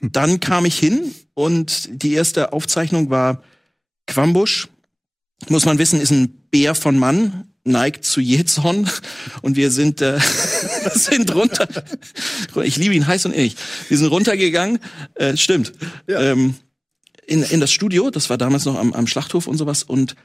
dann kam ich hin und die erste Aufzeichnung war Quambusch. Muss man wissen, ist ein Bär von Mann, neigt zu Jezorn und wir sind äh, sind runter. Ich liebe ihn heiß und innig. Wir sind runtergegangen. Äh, stimmt. Ähm, in, in das Studio, das war damals noch am, am Schlachthof und sowas und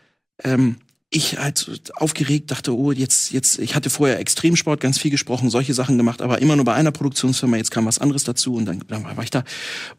ähm, ich halt aufgeregt dachte, oh, jetzt, jetzt, ich hatte vorher Extremsport ganz viel gesprochen, solche Sachen gemacht, aber immer nur bei einer Produktionsfirma, jetzt kam was anderes dazu und dann, dann war ich da.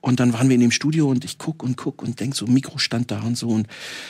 Und dann waren wir in dem Studio und ich guck und guck und denk so, Mikro stand da und so und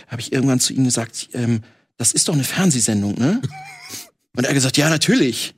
habe ich irgendwann zu ihm gesagt, ähm, das ist doch eine Fernsehsendung, ne? Und er hat gesagt, ja, natürlich.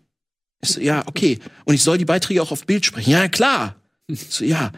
Ich so, ja, okay. Und ich soll die Beiträge auch auf Bild sprechen. Ja, klar. Ich so, ja,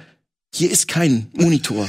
hier ist kein Monitor.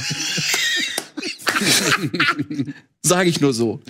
Sage ich nur so.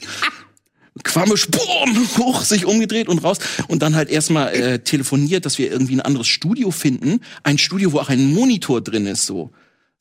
Quamisch, boom, hoch, sich umgedreht und raus. Und dann halt erstmal äh, telefoniert, dass wir irgendwie ein anderes Studio finden. Ein Studio, wo auch ein Monitor drin ist, so.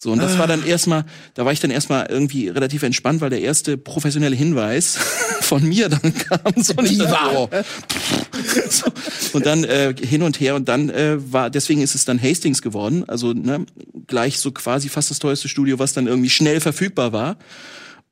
So, und das war dann erstmal, da war ich dann erstmal irgendwie relativ entspannt, weil der erste professionelle Hinweis von mir dann kam. So, und, ich dachte, oh. so, und dann äh, hin und her und dann äh, war, deswegen ist es dann Hastings geworden. Also ne, gleich so quasi fast das teuerste Studio, was dann irgendwie schnell verfügbar war.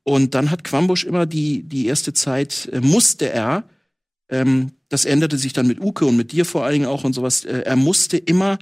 Und dann hat Quambusch immer die, die erste Zeit, äh, musste er, ähm, das änderte sich dann mit Uke und mit dir vor allen Dingen auch und sowas, äh, er musste immer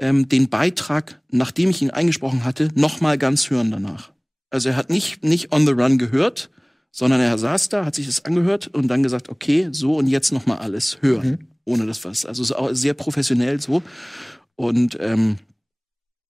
ähm, den Beitrag, nachdem ich ihn eingesprochen hatte, nochmal ganz hören danach. Also er hat nicht, nicht on the run gehört, sondern er saß da, hat sich das angehört und dann gesagt, okay, so und jetzt nochmal alles hören, mhm. ohne das was. Also so sehr professionell so. Und ähm,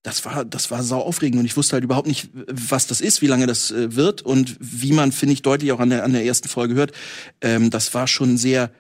das war, das war sau aufregend und ich wusste halt überhaupt nicht, was das ist, wie lange das äh, wird und wie man, finde ich, deutlich auch an der, an der ersten Folge hört. Ähm, das war schon sehr,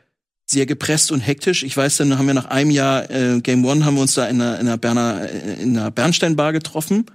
sehr gepresst und hektisch. Ich weiß, dann haben wir nach einem Jahr äh, Game One haben wir uns da in einer, in einer Berner, äh, in einer Bernsteinbar getroffen.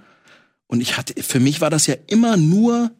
Und ich hatte, für mich war das ja immer nur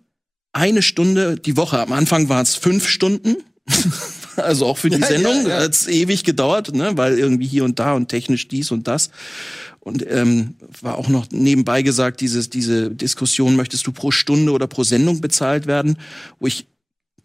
eine Stunde die Woche. Am Anfang waren es fünf Stunden. also auch für die Sendung ja, ja, ja. hat es ewig gedauert, ne? weil irgendwie hier und da und technisch dies und das. Und ähm, war auch noch nebenbei gesagt, dieses, diese Diskussion, möchtest du pro Stunde oder pro Sendung bezahlt werden, wo ich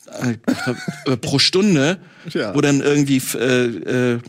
äh, pro Stunde, ja. wo dann irgendwie äh, äh,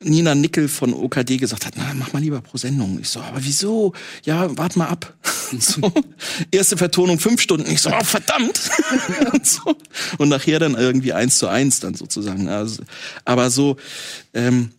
Nina Nickel von OKD gesagt hat, na, mach mal lieber pro Sendung. Ich so, aber wieso? Ja, wart mal ab. so. Erste Vertonung fünf Stunden. Ich so, oh, verdammt. und, so. und nachher dann irgendwie eins zu eins dann sozusagen. Also, aber so, ähm,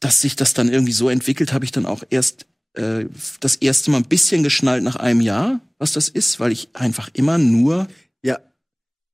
dass sich das dann irgendwie so entwickelt, habe ich dann auch erst äh, das erste Mal ein bisschen geschnallt nach einem Jahr, was das ist, weil ich einfach immer nur ja.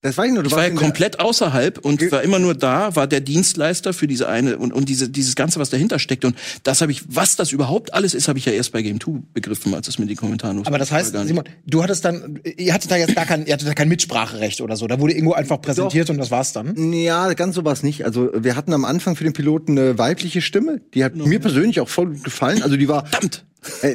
Das war ich nur. Du ich war ja komplett außerhalb und war immer nur da, war der Dienstleister für diese eine und, und diese, dieses Ganze, was dahinter steckt. Und das habe ich, was das überhaupt alles ist, habe ich ja erst bei Game 2 begriffen, als es mit den Kommentaren Aber das heißt, Simon, du hattest dann, ihr hattet da jetzt gar kein, ihr hattet da kein Mitspracherecht oder so. Da wurde irgendwo einfach präsentiert Doch. und das war's dann. Ja, ganz so war's nicht. Also wir hatten am Anfang für den Piloten eine weibliche Stimme. Die hat no. mir persönlich auch voll gefallen. Also die war. Verdammt! Äh,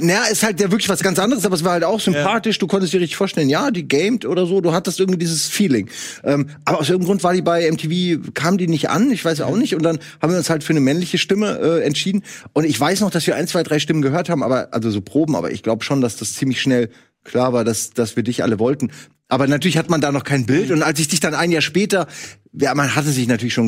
naja, ist halt ja wirklich was ganz anderes, aber es war halt auch sympathisch. Ja. Du konntest dir richtig vorstellen, ja, die gamed oder so. Du hattest irgendwie dieses Feeling. Ähm, aber aus irgendeinem Grund war die bei MTV, kam die nicht an. Ich weiß auch nicht. Und dann haben wir uns halt für eine männliche Stimme äh, entschieden. Und ich weiß noch, dass wir ein, zwei, drei Stimmen gehört haben, aber also so Proben. Aber ich glaube schon, dass das ziemlich schnell klar war, dass, dass wir dich alle wollten. Aber natürlich hat man da noch kein Bild. Und als ich dich dann ein Jahr später, ja, man hatte sich natürlich schon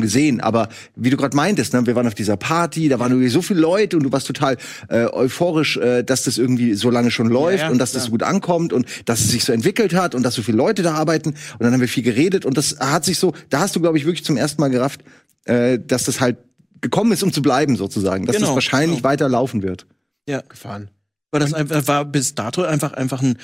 gesehen, aber wie du gerade meintest, ne, wir waren auf dieser Party, da waren irgendwie so viele Leute und du warst total äh, euphorisch, äh, dass das irgendwie so lange schon läuft ja, ja, und dass das so gut ankommt und dass es sich so entwickelt hat und dass so viele Leute da arbeiten. Und dann haben wir viel geredet und das hat sich so, da hast du, glaube ich, wirklich zum ersten Mal gerafft, äh, dass das halt gekommen ist, um zu bleiben, sozusagen. Dass genau, das wahrscheinlich genau. weiter laufen wird. Ja. Gefahren. Weil das einfach, war bis dato einfach, einfach ein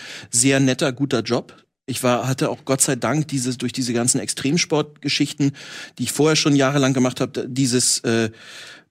sehr netter, guter Job ich war, hatte auch Gott sei Dank dieses, durch diese ganzen Extremsportgeschichten, die ich vorher schon jahrelang gemacht habe, dieses äh,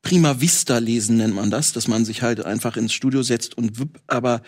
Prima Vista lesen nennt man das, dass man sich halt einfach ins Studio setzt und wipp, aber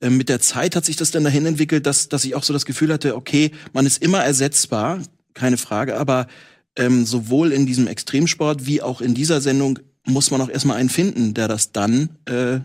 äh, mit der Zeit hat sich das dann dahin entwickelt, dass, dass ich auch so das Gefühl hatte, okay, man ist immer ersetzbar, keine Frage, aber ähm, sowohl in diesem Extremsport wie auch in dieser Sendung muss man auch erstmal einen finden, der das dann äh,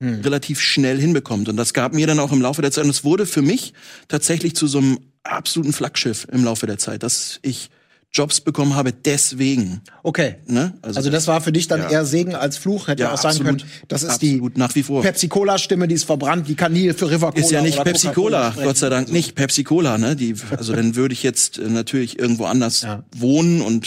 relativ schnell hinbekommt. Und das gab mir dann auch im Laufe der Zeit. Und es wurde für mich tatsächlich zu so einem absoluten Flaggschiff im Laufe der Zeit, dass ich Jobs bekommen habe deswegen. Okay. Ne? Also, das war für dich dann ja. eher Segen als Fluch, hätte Ja, auch sein absolut. können. Das ist Absolut, nach wie vor. die Pepsi-Cola-Stimme, die ist verbrannt, die Kanil für River Cola. Ist ja nicht Pepsi Cola. Gott sei Dank nicht Pepsi Cola, ne? Die, also dann würde ich jetzt äh, natürlich irgendwo anders wohnen und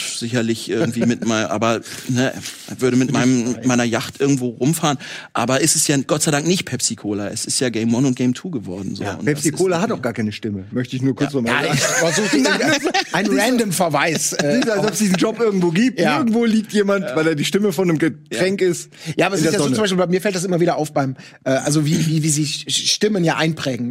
sicherlich irgendwie mit mal, aber ne, würde mit meinem mit meiner Yacht irgendwo rumfahren. Aber es ist ja Gott sei Dank nicht Pepsi Cola, es ist ja Game One und Game Two geworden. So. Und Pepsi Cola ist- hat auch gar keine Stimme. Möchte ich nur kurz nochmal Ja, sagen. ich versuche ein random Verweis. Äh, Nicht, als ob es diesen Job irgendwo gibt. Ja. Irgendwo liegt jemand, weil er die Stimme von einem Getränk ist. Ja, aber es ist ja so zum Beispiel, bei mir fällt das immer wieder auf beim, äh, also wie, wie, wie sich Stimmen ja einprägen.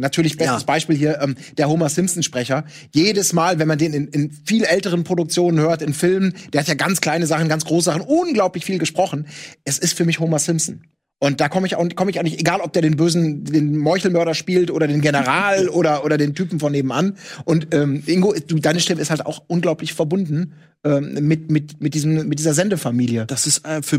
Natürlich bestes Ja. Beispiel hier, ähm, der Homer Simpson-Sprecher. Jedes Mal, wenn man den in, in viel älteren Produktionen hört, in Filmen, der hat ja ganz kleine Sachen, ganz große Sachen, unglaublich viel gesprochen. Es ist für mich Homer Simpson. Und da komme ich auch komme ich nicht, egal ob der den bösen, den Meuchelmörder spielt oder den General oder, oder den Typen von nebenan. Und ähm, Ingo, du, deine Stimme ist halt auch unglaublich verbunden ähm, mit, mit, mit, diesem, mit dieser Sendefamilie. Das ist äh, für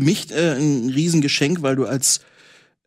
mich äh, ein Riesengeschenk, weil du als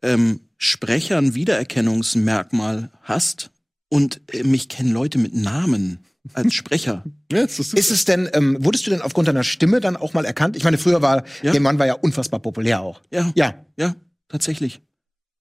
ähm, Sprecher ein Wiedererkennungsmerkmal hast und äh, mich kennen Leute mit Namen als Sprecher. Ja, ist Ist es denn, ähm, wurdest du denn aufgrund deiner Stimme dann auch mal erkannt? Ich meine, früher war, Ja. der Mann war ja unfassbar populär auch. Ja, Ja. ja, tatsächlich.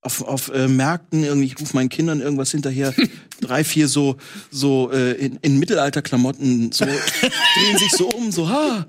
Auf, auf äh, Märkten irgendwie, ich rufe meinen Kindern irgendwas hinterher, drei, vier so, so äh, in, in Mittelalterklamotten, so drehen sich so um, so, ha,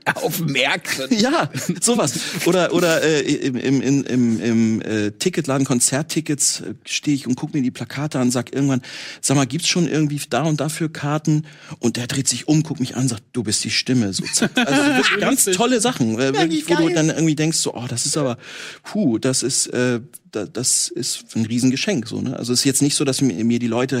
Auf Märkten. ja, sowas. Oder oder äh, im, im, im, im, äh, Ticketladen, Konzerttickets, äh, stehe ich und gucke mir die Plakate an, sag irgendwann, sag mal, gibt's schon irgendwie da und dafür Karten? Und der dreht sich um, guckt mich an, sagt, du bist die Stimme. So, zack. also ganz tolle Sachen, äh, wirklich, wo du dann irgendwie denkst, so, oh, das ist aber, puh, das ist, äh, da, das ist ein Riesengeschenk. So, ne? Also es ist jetzt nicht so, dass mir, mir die Leute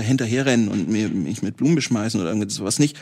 hinterherrennen und mir, mich mit Blumen beschmeißen oder irgendwas sowas nicht.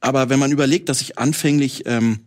Aber wenn man überlegt, dass ich anfänglich ähm,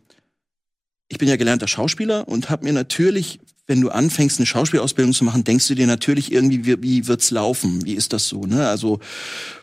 ich bin ja gelernter Schauspieler und habe mir natürlich, wenn du anfängst, eine Schauspielausbildung zu machen, denkst du dir natürlich irgendwie, wie, wie wird's laufen? Wie ist das so? Ne? Also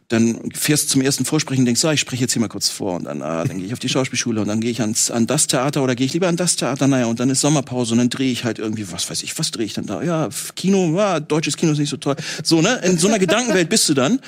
dann fährst du zum ersten Vorsprechen und denkst, ah, ich spreche jetzt hier mal kurz vor und dann, ah, dann gehe ich auf die Schauspielschule und dann gehe ich ans, an das Theater oder gehe ich lieber an das Theater, naja, und dann ist Sommerpause und dann drehe ich halt irgendwie, was weiß ich, was drehe ich dann da? Ja, Kino, ja, deutsches Kino ist nicht so toll. So, ne? In so einer Gedankenwelt bist du dann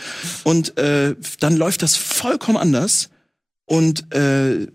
und äh, dann läuft das vollkommen anders und äh,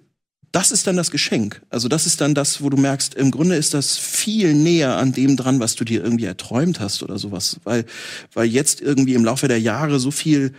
das ist dann das Geschenk. Also das ist dann das, wo du merkst, im Grunde ist das viel näher an dem dran, was du dir irgendwie erträumt hast oder sowas. Weil, weil jetzt irgendwie im Laufe der Jahre so viel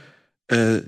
äh,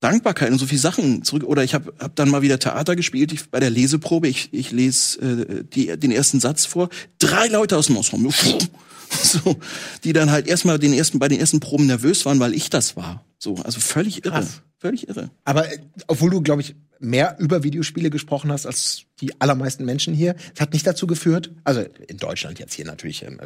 Dankbarkeit und so viel Sachen zurück. Oder ich habe hab dann mal wieder Theater gespielt ich, bei der Leseprobe. Ich, ich lese äh, die, den ersten Satz vor. Drei Leute aus dem Ensemble. So, die dann halt erstmal den ersten, bei den ersten Proben nervös waren, weil ich das war. So, also völlig irre. Krass. Völlig irre. Aber äh, obwohl du, glaube ich, mehr über Videospiele gesprochen hast als die allermeisten Menschen hier, es hat nicht dazu geführt, also in Deutschland jetzt hier natürlich, ähm,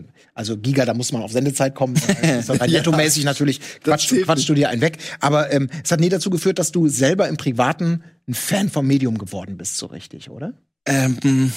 also Giga, da muss man auf Sendezeit kommen, rein nettomäßig natürlich quatsch, zählt quatschst du dir einen weg. Aber ähm, es hat nie dazu geführt, dass du selber im Privaten ein Fan vom Medium geworden bist, so richtig, oder? Ähm,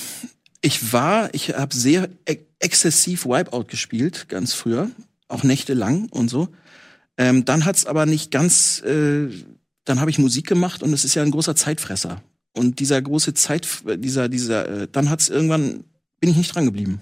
ich war, ich habe sehr e exzessiv Wipeout gespielt, ganz früher, auch nächtelang und so. Ähm, dann hat's aber nicht ganz, äh, dann habe ich Musik gemacht und es ist ja ein großer Zeitfresser. Und dieser große Zeit, dieser, dieser, äh, dann hat's irgendwann, bin ich nicht dran geblieben.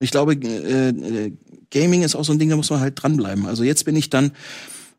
Ich glaube, äh, äh, Gaming ist auch so ein Ding, da muss man halt dranbleiben. Also jetzt bin ich dann,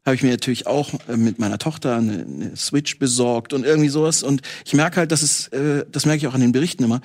habe ich mir natürlich auch äh, mit meiner Tochter eine, eine Switch besorgt und irgendwie sowas. Und ich merke halt, dass es, äh, das merke ich auch an den Berichten immer,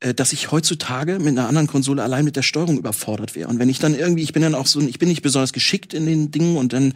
dass ich heutzutage mit einer anderen Konsole allein mit der Steuerung überfordert wäre. Und wenn ich dann irgendwie, ich bin dann auch so, ich bin nicht besonders geschickt in den Dingen und dann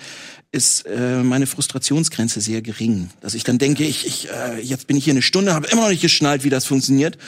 ist äh, meine Frustrationsgrenze sehr gering, dass ich dann denke, ich, ich äh, jetzt bin ich hier eine Stunde, habe immer noch nicht geschnallt, wie das funktioniert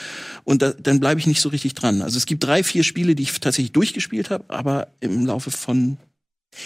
und da, dann bleibe ich nicht so richtig dran. Also es gibt drei, vier Spiele, die ich tatsächlich durchgespielt habe, aber im Laufe von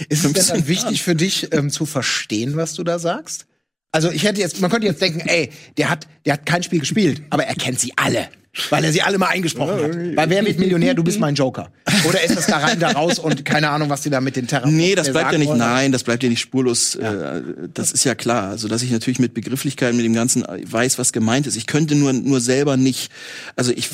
Ist es denn 15 dann wichtig für dich ähm, zu verstehen, was du da sagst? Also ich hätte jetzt, man könnte jetzt denken, ey, der hat, der hat kein Spiel gespielt, aber er kennt sie alle. Weil er sie alle mal eingesprochen hat. Bei Wer wird Millionär, du bist mein Joker. Oder ist das da rein, da raus und keine Ahnung, was die da mit den Terra Nee, das äh, bleibt ja nicht, wollen? nein, das bleibt ja nicht spurlos. Äh, das ist ja klar. Also, dass ich natürlich mit Begrifflichkeiten, mit dem Ganzen äh, weiß, was gemeint ist. Ich könnte nur, nur selber nicht, also ich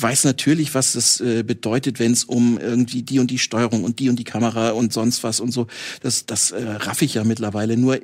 weiß natürlich, was das bedeutet, wenn es um irgendwie die und die Steuerung und die und die Kamera und sonst was und so. Das, das äh, raff ich ja mittlerweile. Nur,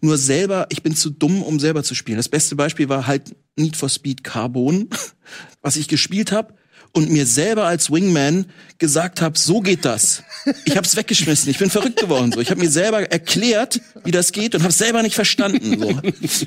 nur selber, ich bin zu dumm, um selber zu spielen. Das beste Beispiel war halt Need for Speed Carbon, was ich gespielt habe und mir selber als Wingman gesagt habe, so geht das. Ich habe es weggeschmissen. Ich bin verrückt geworden. So, ich habe mir selber erklärt, wie das geht und habe selber nicht verstanden. So.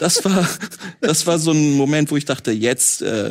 Das war, das war so ein Moment, wo ich dachte, jetzt. Äh,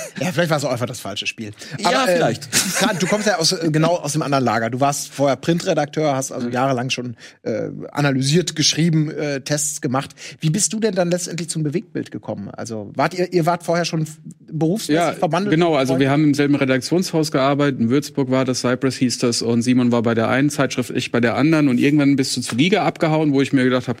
Ja, vielleicht war es auch einfach das falsche Spiel. Ja, äh, vielleicht. Kran, du kommst ja aus, äh, genau aus dem anderen Lager. Du warst vorher Printredakteur, hast also jahrelang schon äh, analysiert, geschrieben, äh, Tests gemacht. Wie bist du denn dann letztendlich zum Bewegtbild gekommen? Also wart ihr, ihr wart vorher schon berufsmäßig Ja, verbandelt? genau. Also wir haben im selben Redaktionshaus gearbeitet. In Würzburg war das, Cypress hieß das. Und Simon war bei der einen Zeitschrift, ich bei der anderen. Und irgendwann bist du zu Liga abgehauen, wo ich mir gedacht habe,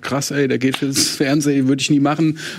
krass, ey, der geht ins Fernsehen, würde ich nie machen,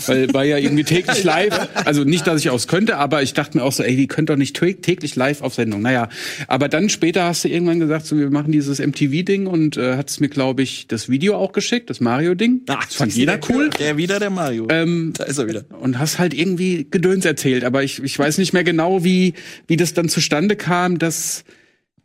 weil war ja irgendwie täglich live. Also nicht, dass ich aus könnte, aber ich dachte mir auch so, ey, die könnt doch nicht tä- täglich live auf Sendung. Naja, aber dann später hast du irgendwann gesagt, so, wir machen dieses MTV-Ding und äh, hat es mir, glaube ich, das Video auch geschickt, das Mario-Ding. Das fand jeder cool. der wieder der Mario. Ähm, da ist er wieder. und hast halt irgendwie Gedöns erzählt, aber ich, ich weiß nicht mehr genau, wie, wie das dann zustande kam, dass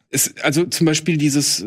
es, also zum Beispiel dieses, äh,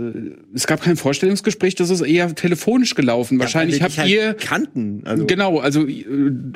es gab kein Vorstellungsgespräch, das ist eher telefonisch gelaufen. Wahrscheinlich weil wir habt dich ihr halt kannten. Also Genau, also äh,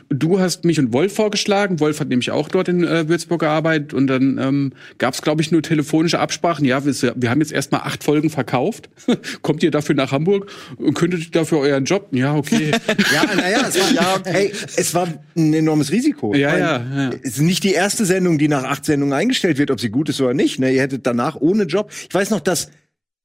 du hast mich und Wolf vorgeschlagen. Wolf hat nämlich auch dort in äh, Würzburg gearbeitet und dann ähm, gab es, glaube ich, nur telefonische Absprachen. Ja, wir, wir haben jetzt erstmal acht Folgen verkauft. Kommt ihr dafür nach Hamburg und könntet ihr dafür euren Job? Ja, okay. Ja, naja, es war, hey, es war ein enormes Risiko. Ja, ja, ja. Es ist nicht die erste Sendung, die nach acht Sendungen eingestellt wird, ob sie gut ist oder nicht. Ne? Ihr hättet danach ohne Job. Ich weiß noch, dass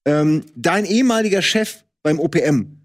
ähm, dein ehemaliger Chef beim OPM,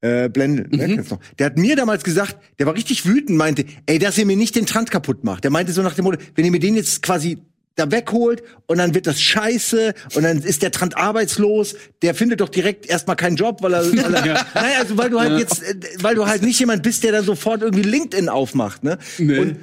äh, Blendel, ne, du noch, der hat mir damals gesagt, der war richtig wütend, meinte, ey, dass ihr mir nicht den Trant kaputt macht. Der meinte so nach dem Motto, wenn ihr mir den jetzt quasi da wegholt und dann wird das scheiße und dann ist der Trant arbeitslos, der findet doch direkt erstmal keinen Job, weil er, weil er naja, also weil du halt jetzt, äh, weil du halt nicht jemand bist, der dann sofort irgendwie LinkedIn aufmacht, ne? Nee. Und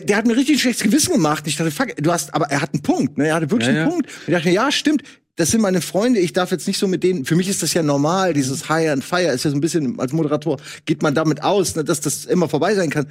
der hat mir richtig ein schlechtes Gewissen gemacht. Ich dachte, fuck, du hast, aber er hat einen Punkt, ne? Er hatte wirklich Ja, ja. einen Punkt. Ich dachte, ja, stimmt. Das sind meine Freunde. Ich darf jetzt nicht so mit denen. Für mich ist das ja normal. Dieses High and Fire ist ja so ein bisschen als Moderator geht man damit aus, ne, dass das immer vorbei sein kann.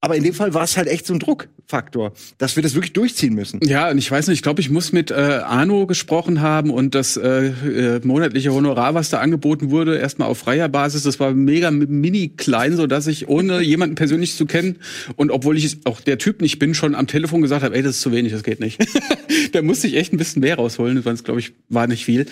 Aber in dem Fall war es halt echt so ein Druckfaktor, dass wir das wirklich durchziehen müssen. Ja, und ich weiß nicht, ich glaube, ich muss mit äh, Arno gesprochen haben und das äh, äh, monatliche Honorar, was da angeboten wurde, erstmal auf freier Basis, das war mega mini klein, so dass ich ohne jemanden persönlich zu kennen und obwohl ich auch der Typ nicht bin, schon am Telefon gesagt habe, ey, das ist zu wenig, das geht nicht. da musste ich echt ein bisschen mehr rausholen, das glaube ich war nicht viel.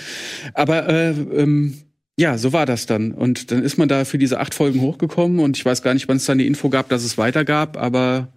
Aber äh, ähm, ja, so war das dann. Und dann ist man da für diese acht Folgen hochgekommen und ich weiß gar nicht, wann es dann die Info gab, dass es weitergab, aber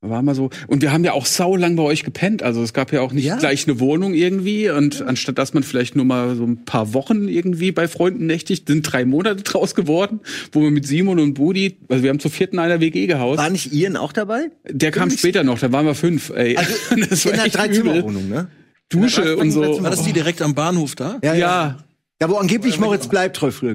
war mal so. Und wir haben ja auch sau lang bei euch gepennt. Also es gab ja auch nicht Ja. gleich eine Wohnung irgendwie. Und anstatt dass man vielleicht nur mal so ein paar Wochen irgendwie bei Freunden nächtigt, sind drei Monate draus geworden, wo wir mit Simon und Budi, also wir haben zu vierten einer WG gehaust. War nicht Ian auch dabei? Der kam später noch, da waren wir fünf, ey. Also das in war einer echt übel. Dreizimmerwohnung, ne? Dusche und so. War das die direkt am Bahnhof da? Ja, Ja. Da wo angeblich Moritz Bleibtreu früher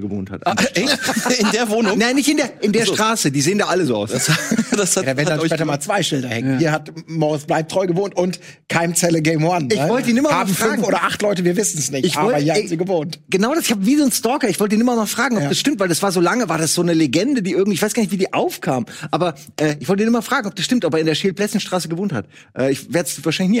gewohnt hat. Ah, echt? In der Wohnung? Nein, nicht in der in der Straße. Die sehen da alle so aus. Das hat, Ja, da werden dann hat später mal zwei Schilder hängen. Hier hat Morris bleibt treu gewohnt und Keimzelle Game One. Ich ne? wollte ihn immer mal Haben fragen. fünf oder acht Leute, wir wissen es nicht. Ich aber wollte- hier ey, haben sie gewohnt. Genau das, ich habe wie so ein Stalker. Ich wollte ihn immer mal fragen, ob Ja. das stimmt, weil das war so lange, war das so eine Legende, die irgendwie, ich weiß gar nicht, wie die aufkam. Aber äh, ich wollte ihn immer fragen, ob das stimmt, ob er in der Scheel-Plessenstraße gewohnt hat. Äh, ich werde es wahrscheinlich nie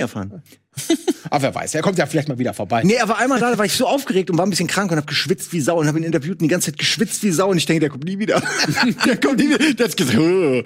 erfahren. Aber wer weiß, er kommt ja vielleicht mal wieder vorbei. Nee, er war einmal da, da war ich so aufgeregt und war ein bisschen krank und habe geschwitzt wie Sau und habe ihn interviewt und die ganze Zeit geschwitzt wie Sau und ich denke, der kommt nie wieder. der kommt nie wieder. Der hat gesagt, oh.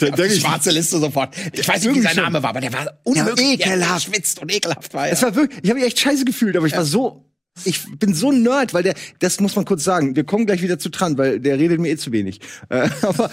Dann die ich, schwarze Liste sofort. Ich weiß nicht, wie sein. Name war, aber der war unmöglich. ekelhaft. Der geschwitzt und ekelhaft war er. Es war wirklich, ich habe mich echt scheiße gefühlt, aber ich war so, ich bin so ein Nerd, weil der, das muss man kurz sagen, wir kommen gleich wieder zu Tran, weil der redet mir eh zu wenig. Äh, aber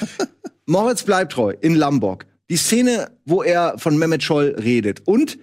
Moritz bleibt treu in Lombok. Die Szene, wo er von Mehmet Scholl redet und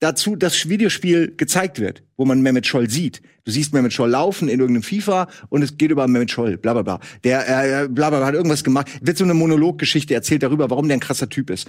dazu das Videospiel gezeigt wird, wo man Mehmet Scholl sieht. Du siehst Mehmet Scholl laufen in irgendeinem FIFA und es geht über Mehmet Scholl, bla bla bla. Der äh, bla bla bla hat irgendwas gemacht. Wird so eine Monologgeschichte erzählt darüber, warum der ein krasser Typ ist.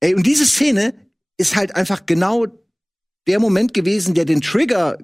Ey, und diese Szene ist halt einfach genau der Moment gewesen, der den Trigger,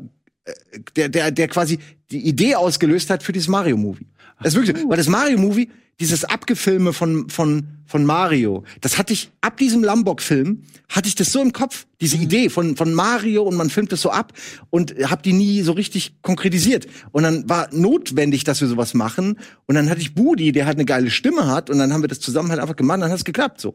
äh, der, der, der quasi die Idee ausgelöst hat für dieses Mario-Movie. Das ist wirklich, weil das Mario-Movie, dieses Abgefilme von, von, von Mario, das hatte ich ab diesem Lambok-Film, hatte ich das so im Kopf, diese Idee von, von Mario und man filmt das so ab und hab die nie so richtig konkretisiert. Und dann war notwendig, dass wir sowas machen. Und dann hatte ich Budi, der halt eine geile Stimme hat und dann haben wir das zusammen halt einfach gemacht und dann hat es geklappt, so.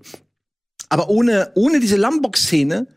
Aber ohne, ohne diese Lambok-Szene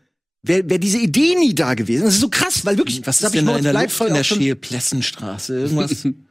wäre wär diese Idee nie da gewesen. Das ist so krass, weil wirklich, Was ist denn da in der Moritz Luft in der Scheel-Plessenstraße? Irgendwas?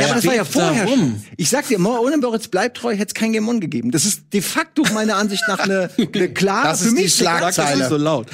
Ja, aber das war ja vorher Darum. schon. Ich sag dir, ohne Moritz bleibt treu, hätte es kein Game On gegeben. Das ist de facto meiner Ansicht nach eine, eine klare, Das ist für die mich ganz- Schlagzeile. das ist so laut.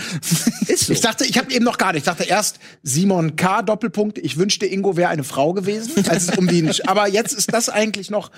ist so. Ich dachte, ich habe eben noch gar nicht. Ich dachte erst Simon K. Doppelpunkt. Ich wünschte, Ingo wäre eine Frau gewesen, als es um die. Aber jetzt ist das eigentlich noch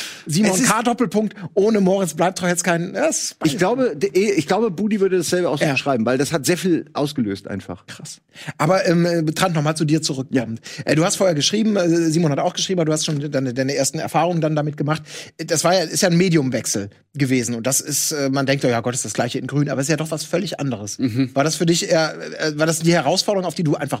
Simon Es ist- K. Doppelpunkt. Ohne Moritz bleibt doch jetzt kein. Das ich glaube, de- ich glaube, Budi würde dasselbe auch so Ja. schreiben, weil das hat sehr viel ausgelöst einfach. krass. Aber ähm, äh, Trant, noch mal zu dir zurückkommend. Äh, du hast vorher geschrieben, äh, Simon hat auch geschrieben, aber du hast schon deine, deine ersten Erfahrungen dann damit gemacht. Das war ja, ist ja ein Mediumwechsel gewesen und das ist, äh, man denkt, oh ja Gott, ist das gleiche in Grün, aber es ist ja doch was völlig anderes. War das für dich eher, äh, war das die Herausforderung, auf die du einfach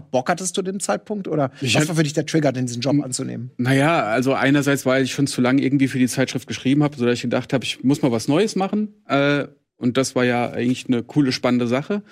Bock hattest zu dem Zeitpunkt oder Ich was war für dich der Trigger, denn diesen Job anzunehmen? Naja, also einerseits, weil ich schon zu lange irgendwie für die Zeitschrift geschrieben habe, sodass ich gedacht habe, ich muss mal was Neues machen. Äh, und das war ja eigentlich eine coole, spannende Sache.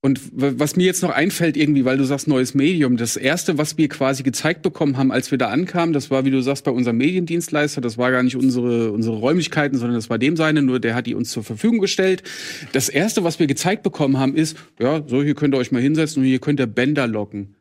Und was mir jetzt noch einfällt, irgendwie, weil du sagst, neues Medium, das erste, was wir quasi gezeigt bekommen haben, als wir da ankamen, das war, wie du sagst, bei unserem Mediendienstleister, das war gar nicht unsere, unsere Räumlichkeiten, sondern das war dem seine, nur der hat die uns zur Verfügung gestellt. Das erste, was wir gezeigt bekommen haben, ist, ja, so, hier könnt ihr euch mal hinsetzen und hier könnt ihr Bänder locken.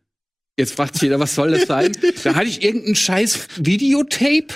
Jetzt fragt sich jeder, was soll das sein? da hatte ich irgendein scheiß Videotape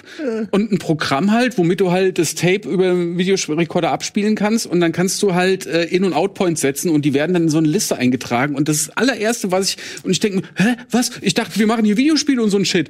und ein Programm halt, womit du halt das Tape über den Videorekorder abspielen kannst und dann kannst du halt äh, In- und Outpoints setzen und die werden dann in so eine Liste eingetragen und das das allererste, was ich und ich denke, hä, was? Ich dachte, wir machen hier Videospiele und so ein Shit.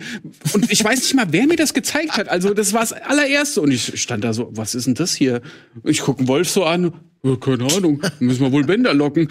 Und ich weiß nicht mal, wer mir das gezeigt hat. Also das war das allererste und ich stand da so, was ist denn das hier? Ich gucke Wolf so an. Ja, keine Ahnung, müssen wir wohl Bänder locken.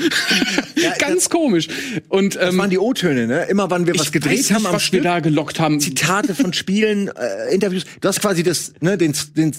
Ganz komisch. Und Das ähm, waren die O-Töne, ne? Immer wann wir was gedreht weiß haben nicht, am was Stück, wir da gelockt haben. Zitate von Spielen, äh, Interviews. Du hast quasi das, ne, den, den,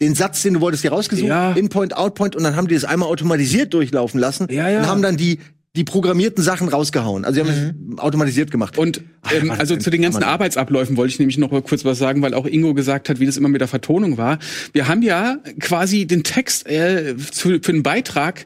den Satz, den du wolltest, dir rausgesucht, Ja. In-Point, Out-Point, und dann haben die das einmal automatisiert durchlaufen lassen Ja, ja. und haben dann die, die programmierten Sachen rausgehauen. Also die haben es automatisiert gemacht. Und ähm, Ach, also zu den ganzen. Arbeitsabläufen wollte ich nämlich noch mal kurz was sagen, weil auch Ingo gesagt hat, wie das immer mit der Vertonung war. Wir haben ja quasi den Text äh, zu, für den Beitrag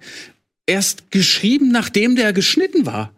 erst geschrieben, nachdem der geschnitten war.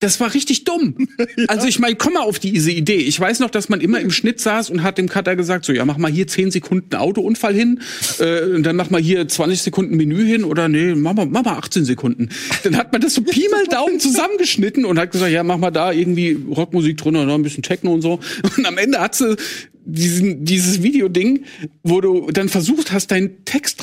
Das war richtig dumm. Also ich meine, komm mal auf diese Idee. Ich weiß noch, dass man immer im Schnitt saß und hat dem Cutter gesagt, so ja, mach mal hier 10 Sekunden Autounfall hin, äh, und dann mach mal hier 20 Sekunden Menü hin oder nee, mach mal, mach mal 18 Sekunden. Dann hat man das so Pi mal Daumen zusammengeschnitten und hat gesagt, ja, mach mal da irgendwie Rockmusik drunter, noch ein bisschen Techno und so. Und am Ende hat sie diesen, dieses Videoding, wo du dann versucht hast, deinen Text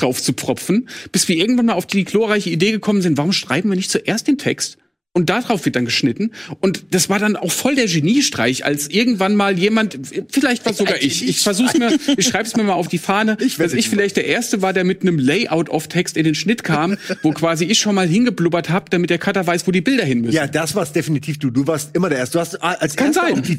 drauf zu propfen, bis wir irgendwann mal auf die glorreiche Idee gekommen sind, warum schreiben wir nicht zuerst den Text? Und darauf wird dann geschnitten. Und das war dann auch voll der Geniestreich, als irgendwann mal jemand, vielleicht war sogar ich, ich versuch's mir, ich schreib's mir mal auf die Fahne, dass ich vielleicht der Erste war, der mit einem Layout of Text in den Schnitt kam, wo quasi ich schon mal hingeblubbert habe, damit der Cutter weiß, wo die Bilder hin müssen. Ja, das war's definitiv du. Du warst immer der Erste. Du hast als Kann Erster sein. die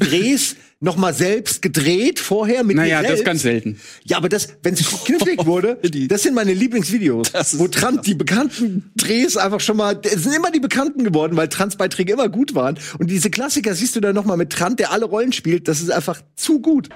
Drehs noch mal selbst gedreht vorher mit Naja, dir das selbst. ganz selten. Ja, aber das, wenn es knifflig wurde, das sind meine Lieblingsvideos, wo Trant die bekannten Drehs einfach schon mal, es sind immer die bekannten geworden, weil Trants Beiträge immer gut waren. Und diese Klassiker siehst du dann noch mal mit Trant, der alle Rollen spielt. Das ist einfach zu gut.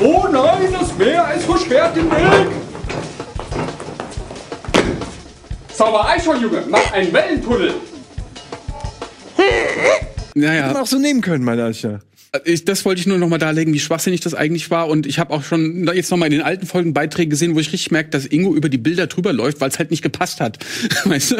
Oh nein, das Meer, es versperrt den Weg! Sauber schon, Junge, mach einen Wellentunnel! Naja. Hätte man auch so nehmen können, mein Alter. Ich, das wollte ich nur noch mal darlegen, wie schwachsinnig das eigentlich war. Und ich habe auch schon jetzt noch mal in den alten Folgen Beiträge gesehen, wo ich richtig merke, dass Ingo über die Bilder drüber läuft, weil es halt nicht gepasst hat. Weißt du?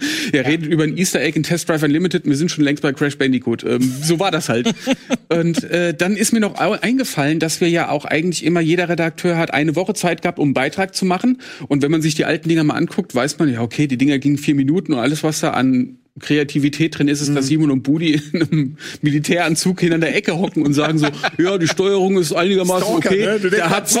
Er redet über ein Easter Egg in Test Drive Unlimited. und Wir sind schon längst bei Crash Bandicoot. Ähm, so war das halt. und äh, dann ist mir noch eingefallen, dass wir ja auch eigentlich immer jeder Redakteur hat eine Woche Zeit gehabt, um einen Beitrag zu machen. Und wenn man sich die alten Dinger mal anguckt, weiß man ja, okay, die Dinger gingen vier Minuten und alles, was da an Kreativität drin ist, ist, Mhm. dass Simon und Budi in einem Militäranzug hinter der Ecke hocken und sagen so, ja, die Steuerung ist einigermaßen Stalker, okay. ne? Da, hat, du,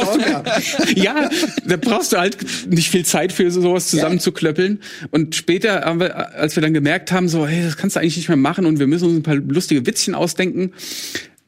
ja, da brauchst du halt nicht viel Zeit für sowas zusammenzuklöppeln. Und später, haben wir, als wir dann gemerkt haben, so, hey, das kannst du eigentlich nicht mehr machen und wir müssen uns ein paar lustige Witzchen ausdenken,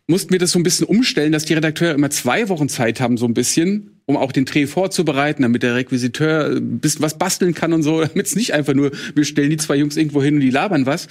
mussten wir das so ein bisschen umstellen, dass die Redakteure immer zwei Wochen Zeit haben, so ein bisschen, um auch den Dreh vorzubereiten, damit der Requisiteur ein bisschen was basteln kann und so, damit es nicht einfach nur, wir stellen die zwei Jungs irgendwo hin und die labern was.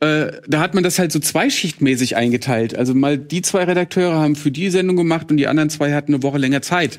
Äh, da hat man das halt so zweischichtmäßig eingeteilt. Also mal die zwei Redakteure haben für die Sendung gemacht und die anderen zwei hatten eine Woche länger Zeit.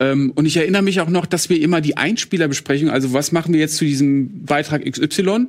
Ähm, und ich erinnere mich auch noch, dass wir immer die Einspielerbesprechung, also was machen wir jetzt zu diesem Beitrag XY,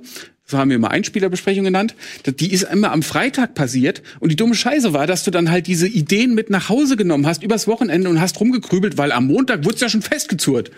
so haben wir immer Einspielerbesprechung genannt, die ist immer am Freitag passiert und die dumme Scheiße war, dass du dann halt diese Ideen mit nach Hause genommen hast übers Wochenende und hast rumgekrübelt, weil am Montag wurde es ja schon festgezurrt.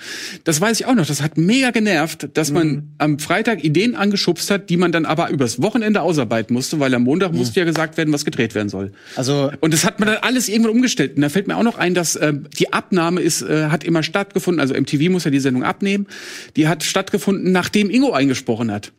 Das weiß ich auch noch, das hat mega genervt, dass man am Freitag Ideen angeschubst hat, die man dann aber übers Wochenende ausarbeiten musste, weil am Montag musste ja gesagt werden, was gedreht werden soll. Also Und das hat man dann alles irgendwann umgestellt. Und da fällt mir auch noch ein, dass äh, die Abnahme ist, äh, hat immer stattgefunden. Also MTV muss ja die Sendung abnehmen. Die hat stattgefunden, nachdem Ingo eingesprochen hat.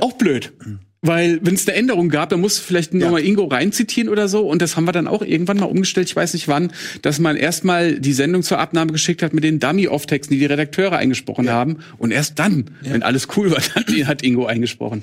Auch blöd. Weil, wenn es eine Änderung gab, dann musste vielleicht nochmal Ingo reinzitieren oder so. Und das haben wir dann auch irgendwann mal umgestellt, ich weiß nicht wann, dass man erstmal die Sendung zur Abnahme geschickt hat mit den Dummy-Off-Texten, die die Redakteure eingesprochen haben. Und erst dann, wenn alles cool war, dann hat Ingo eingesprochen.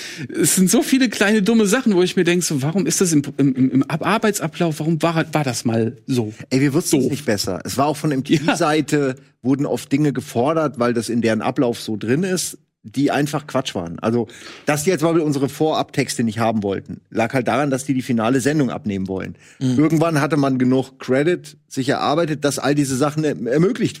Es sind so viele kleine dumme Sachen, wo ich mir denke, so, warum ist das im, im, im Ab- Arbeitsablauf, warum war, war das mal so? Ey, wir wussten es nicht besser. Es war auch von MTV-Seite, wurden oft Dinge gefordert, weil das in deren Ablauf so drin ist, die einfach Quatsch waren. Also, dass die jetzt mal unsere Vorabtexte nicht haben wollten, lag halt daran, dass die die finale Sendung abnehmen wollen. Irgendwann hatte man genug Credit sich erarbeitet, dass all diese Sachen er ermöglicht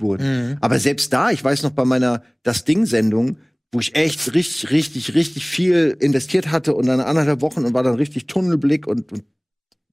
wurden. Aber selbst da, ich weiß noch bei meiner Das Ding-Sendung, wo ich echt richtig, richtig, richtig viel investiert hatte und dann anderthalb Wochen und war dann richtig Tunnelblick und, und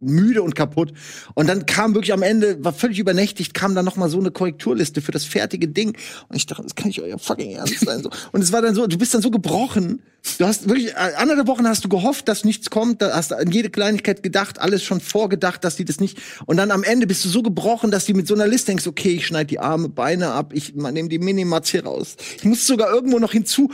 müde und kaputt. Und dann kam wirklich am Ende, war völlig übernächtigt, kam dann noch mal so eine Korrekturliste für das fertige Ding. Und ich dachte, das kann nicht euer fucking Ernst sein. Und es war dann so, du bist dann so gebrochen. Du hast wirklich, äh, anderthalb Wochen hast du gehofft, dass nichts kommt, da hast du an jede Kleinigkeit gedacht, alles schon vorgedacht, dass die das nicht. Und dann am Ende bist du so gebrochen, dass die mit so einer Liste denkst, okay, ich schneide die Arme, Beine ab, ich nehme die Minimats hier raus. Ich muss sogar irgendwo noch hinzu.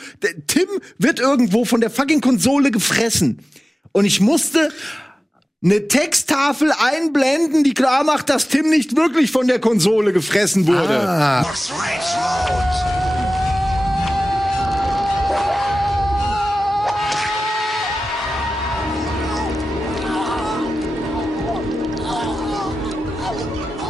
Der, Tim wird irgendwo von der fucking Konsole gefressen. Und ich musste eine Texttafel einblenden, die klar macht, dass Tim nicht wirklich von der Konsole gefressen wurde. Ach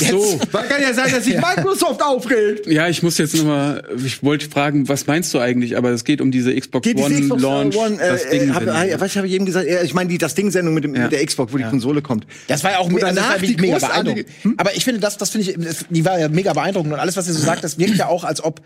so. Man kann ja sein, dass sich Microsoft aufregt. Ja, ich muss jetzt noch mal, ich wollte fragen, was meinst du eigentlich? Aber es geht um diese Xbox Geht One diese Xbox Launch, One, das äh, Ding. hab, äh, was habe ich eben gesagt? Ich meine, die das Ding-Sendung mit, dem- Ja. mit der Xbox, wo die Konsole kommt. Das war ja auch Und also das danach war die mega beeindruckend. Aber ich finde, das, das finde ich, das, die war ja mega beeindruckend. Und alles, was ihr so sagt, das wirkt ja auch, als ob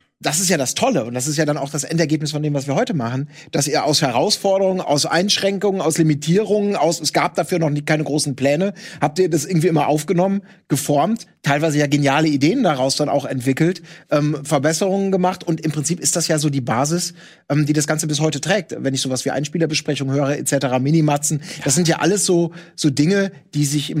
das ist ja das Tolle und das ist ja dann auch das Endergebnis von dem, was wir heute machen, dass ihr aus Herausforderungen, aus Einschränkungen, aus Limitierungen, aus es gab dafür noch nicht keine großen Pläne, habt ihr das irgendwie immer aufgenommen, geformt, teilweise ja geniale Ideen daraus dann auch entwickelt, ähm, Verbesserungen gemacht und im Prinzip ist das ja so die Basis, ähm, die das Ganze bis heute trägt. Wenn ich sowas wie Einspielerbesprechung höre etc., Minimatzen, das sind ja alles so so Dinge, die sich im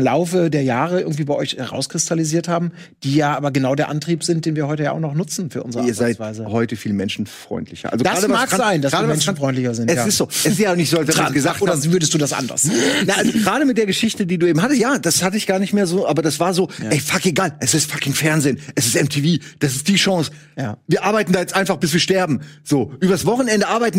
Laufe der Jahre irgendwie bei euch herauskristallisiert haben, die ja aber genau der Antrieb sind, den wir heute ja auch noch nutzen für unsere Ihr seid heute viel menschenfreundlicher. Also Das was mag Tran- sein, dass wir was menschenfreundlicher sind, Es ja. ist so. Es ist ja auch nicht so, als Dran, gesagt oder haben. würdest du das anders? Na, also gerade mit der Geschichte, die du eben hattest, ja, das hatte ich gar nicht mehr so, aber das war so, ey, fuck egal, es ist fucking Fernsehen, es ist MTV, das ist die Chance. Ja. Wir arbeiten da jetzt einfach, bis wir sterben. So, übers Wochenende arbeiten,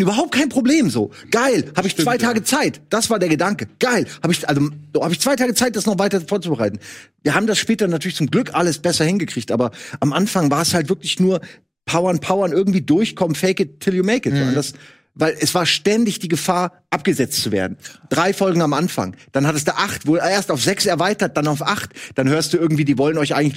überhaupt kein Problem. So, geil, habe ich zwei Tage Zeit. Das war der Gedanke. Geil, habe ich, also so, habe ich zwei Tage Zeit, das noch weiter vorzubereiten. Wir haben das später natürlich zum Glück alles besser hingekriegt, aber am Anfang war es halt wirklich nur powern, powern, irgendwie durchkommen, fake it till you make it. Und das, weil es war ständig die Gefahr, abgesetzt zu werden. Drei Folgen am Anfang. Dann hattest du acht, wo erst auf sechs erweitert, dann auf acht. Dann hörst du irgendwie, die wollen euch eigentlich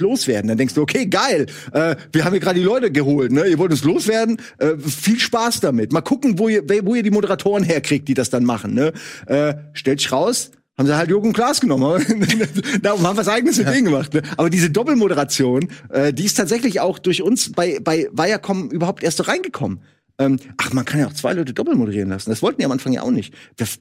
loswerden. Dann denkst du, okay, geil, äh, wir haben hier gerade die Leute geholt, ne? Ihr wollt uns loswerden. Äh, viel Spaß damit. Mal gucken, wo ihr, wo ihr die Moderatoren herkriegt, die das dann machen. Ne? Äh, stellt sich raus, haben sie halt Jürgen Klaas genommen. Darum haben wir was eigenes mit denen gemacht. Ne? Aber diese Doppelmoderation, äh, die ist tatsächlich auch durch uns bei, bei Viacom überhaupt erst so reingekommen. Ähm, ach, man kann ja auch zwei Leute doppelt moderieren lassen. Das wollten die am Anfang ja auch nicht. Da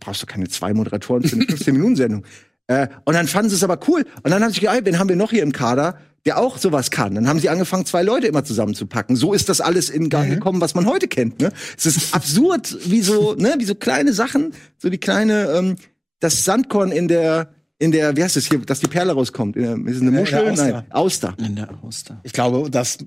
brauchst du keine zwei Moderatoren für eine 15-Minuten-Sendung. Äh, und dann fanden sie es aber cool. Und dann haben sie gedacht, wen haben wir noch hier im Kader, der auch sowas kann? Dann haben sie angefangen, zwei Leute immer zusammenzupacken. So ist das alles in Gang gekommen, was man heute kennt. Ne? Es ist absurd, wie so, ne, wie so kleine Sachen, so die kleine, ähm, das Sandkorn in der, in der, wie heißt das hier, dass die Perle rauskommt? In der, ist es eine Muschel? der Auster. Nein, Auster. In der Auster. Ich glaube, das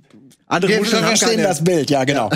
Andere wir, Muscheln haben verstehen keine- das Bild, ja, genau.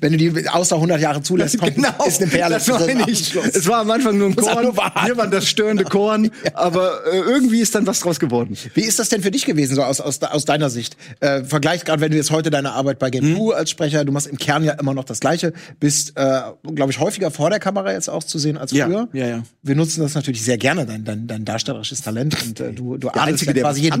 Wenn du die außer 100 Jahre zulässt, kommt, ist eine Perle das meine ich. Es war am Anfang nur ein Korn. Wir waren das störende Korn. Aber äh, irgendwie ist dann was draus geworden. Wie ist das denn für dich gewesen, so aus, aus, aus deiner Sicht? Äh, Vergleich gerade, wenn du jetzt heute deine Arbeit bei Game 2 als Sprecher, du machst im Kern ja immer noch das Gleiche, bist, äh, glaube ich, häufiger vor der Kamera jetzt auch zu sehen als Ja, früher. ja, ja. Wir nutzen das natürlich sehr gerne, dein, dein, dein darstellerisches Talent und äh, du, du adelst Einzige, ja der quasi jeden.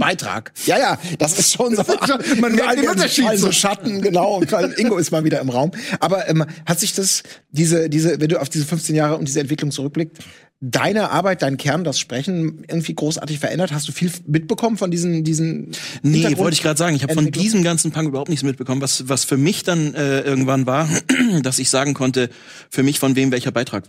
Beitrag. Ja, ja, das ist schon so. man merkt den Unterschied fallen so so. Schatten, genau, und Ingo ist mal wieder im Raum. Aber ähm, hat sich das, diese, diese, wenn du auf diese 15 Jahre und diese Entwicklung zurückblickst, deine Arbeit, dein Kern, das Sprechen irgendwie großartig verändert? Hast du viel mitbekommen von diesen, diesen Nee, wollte ich gerade sagen. Ich habe von diesem ganzen Punk überhaupt nichts mitbekommen. Was, was für mich dann äh, irgendwann war, dass ich sagen konnte, für mich von wem welcher Beitrag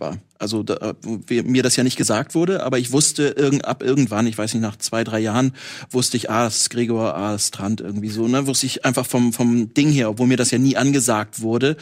war. Also da, mir das ja nicht gesagt wurde, aber ich wusste irgend, ab irgendwann, ich weiß nicht, nach zwei, drei Jahren, wusste ich, ah, das ist Gregor, ah, das ist Trant, irgendwie so. Ne? Wusste ich einfach vom, vom Ding her, obwohl mir das ja nie angesagt wurde.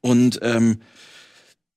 Und ähm,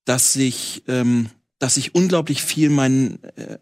dass ich, ähm, dass ich unglaublich viel mein äh,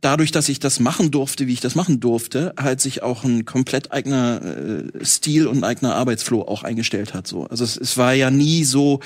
dadurch, dass ich das machen durfte, wie ich das machen durfte, halt sich auch ein komplett eigener äh, Stil und eigener Arbeitsflow auch eingestellt hat. So, also es, es war ja nie so,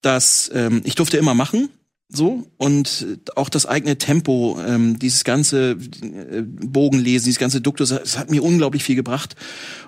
dass ähm, ich durfte immer machen. So und auch das eigene Tempo, ähm, dieses ganze äh, Bogenlesen, dieses ganze Duktus, es hat mir unglaublich viel gebracht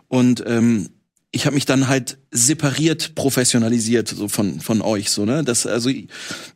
und ähm, ich habe mich dann halt separiert professionalisiert so von von euch so ne? Das also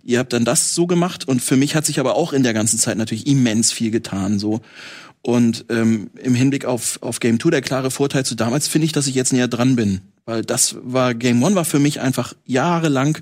ihr habt dann das so gemacht und für mich hat sich aber auch in der ganzen Zeit natürlich immens viel getan so. Und ähm, im Hinblick auf auf Game 2 der klare Vorteil zu damals finde ich dass ich jetzt näher dran bin. Weil das war Game 1 war für mich einfach jahrelang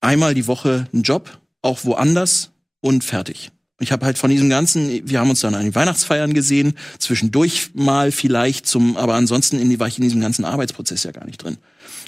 einmal die Woche ein Job auch woanders und fertig ich habe halt von diesem ganzen, wir haben uns dann an den Weihnachtsfeiern gesehen, zwischendurch mal vielleicht zum, aber ansonsten in war ich in diesem ganzen Arbeitsprozess ja gar nicht drin.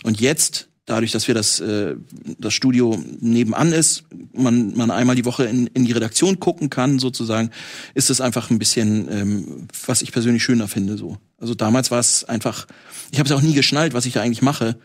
Und jetzt, dadurch, dass wir das, äh, das Studio nebenan ist, man, man einmal die Woche in, in die Redaktion gucken kann, sozusagen, ist es einfach ein bisschen, ähm, was ich persönlich schöner finde. so. Also damals war es einfach, ich habe es auch nie geschnallt, was ich da eigentlich mache.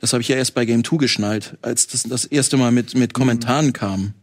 Das habe ich ja erst bei Game 2 geschnallt, als das das erste Mal mit, mit Kommentaren kam.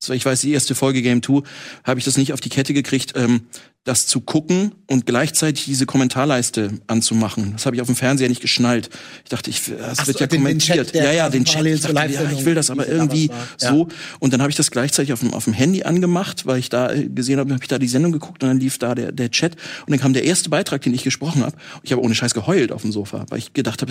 So, ich weiß, die erste Folge Game 2 habe ich das nicht auf die Kette gekriegt, ähm, das zu gucken und gleichzeitig diese Kommentarleiste anzumachen. Das habe ich auf dem Fernseher nicht geschnallt. Ich dachte, ich, das Ach wird so, ja den- den kommentiert. Der ja, ja, den Chat. Ich, dachte, ja, ich will das aber irgendwie war. so. Und dann habe ich das gleichzeitig auf dem, auf dem Handy angemacht, weil ich da äh, gesehen habe, habe ich da die Sendung geguckt und dann lief da der, der Chat und dann kam der erste Beitrag, den ich gesprochen habe. Ich habe ohne Scheiß geheult auf dem Sofa, weil ich gedacht habe,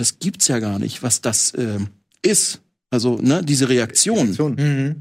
das gibt's ja gar nicht, was das ähm, ist. Also, ne, diese Reaktion,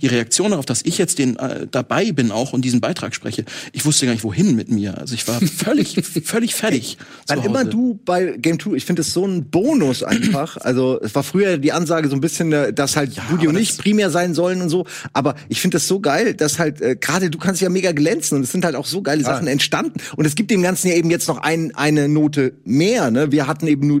die Reaktion darauf, dass ich jetzt den äh, dabei bin auch und diesen Beitrag spreche. Ich wusste gar nicht, wohin mit mir. Also ich war völlig, völlig fertig. Wann immer du bei Game 2, ich finde es so ein Bonus einfach. Also es war früher die Ansage so ein bisschen, äh, dass halt Studio nicht primär sein sollen und so. Aber ich finde das so geil, dass halt äh, gerade du kannst ja mega glänzen und es sind halt auch so geile Sachen entstanden. Und es gibt dem Ganzen ja eben jetzt noch ein, eine Note mehr. Ne? Wir hatten eben nur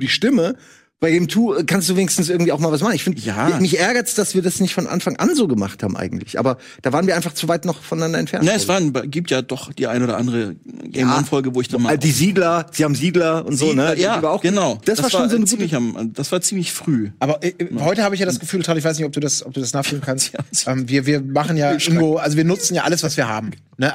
die Stimme. Bei Game 2 kannst du wenigstens irgendwie auch mal was machen. Ich finde, Ja. mich ärgert's, dass wir das nicht von Anfang an so gemacht haben eigentlich. Aber da waren wir einfach zu weit noch voneinander entfernt. Na, es waren, gibt ja doch die ein oder andere Game Ja. One Folge, wo ich dann mal Äh, die Siedler, sie haben Siedler und so, ne? Die ja, war auch- genau. Das, war schon so eine ziemlich am, das war ziemlich früh. Aber äh, heute habe ich ja das Gefühl, ich weiß nicht, ob du das, ob du das nachfühlen kannst. Ähm, wir, wir machen ja irgendwo, also wir nutzen ja alles, was wir haben. Ne?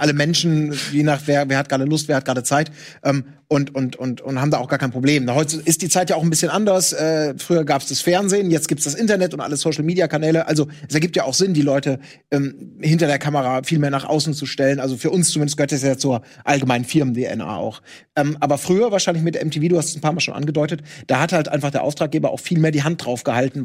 Alle Menschen, je nach wer, wer hat gerade Lust, wer hat gerade Zeit. Ähm, und, und, und, und haben da auch gar kein Problem. Heute ist die Zeit ja auch ein bisschen anders. Äh, früher gab es das Fernsehen, jetzt gibt's das Internet und alle Social-Media-Kanäle. Also es ergibt ja auch Sinn, die Leute ähm, hinter der Kamera viel mehr nach außen zu stellen. Also für uns zumindest gehört das ja zur allgemeinen Firmen-DNA auch. Ähm, aber früher wahrscheinlich mit MTV, du hast es ein paar Mal schon angedeutet, da hat halt einfach der Auftraggeber auch viel mehr die Hand drauf gehalten,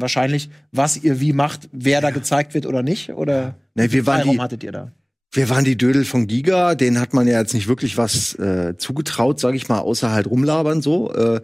wahrscheinlich, was ihr wie macht, wer da gezeigt wird oder nicht. Oder Ne, wir waren Freiraum die- hattet ihr da? Wir waren die Dödel von Giga, denen hat man ja jetzt nicht wirklich was äh, zugetraut, sag ich mal, außer halt rumlabern so. Äh,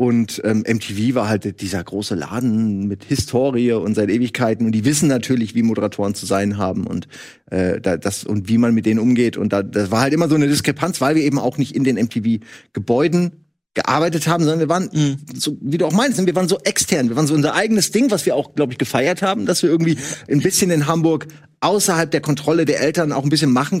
und ähm, MTV war halt dieser große Laden mit Historie und seit Ewigkeiten. Und die wissen natürlich, wie Moderatoren zu sein haben und äh, da, das und wie man mit denen umgeht. Und da das war halt immer so eine Diskrepanz, weil wir eben auch nicht in den MTV Gebäuden gearbeitet haben, sondern wir waren, so, wie du auch meinst, wir waren so extern, wir waren so unser eigenes Ding, was wir auch, glaube ich, gefeiert haben, dass wir irgendwie ein bisschen in Hamburg außerhalb der Kontrolle der Eltern auch ein bisschen machen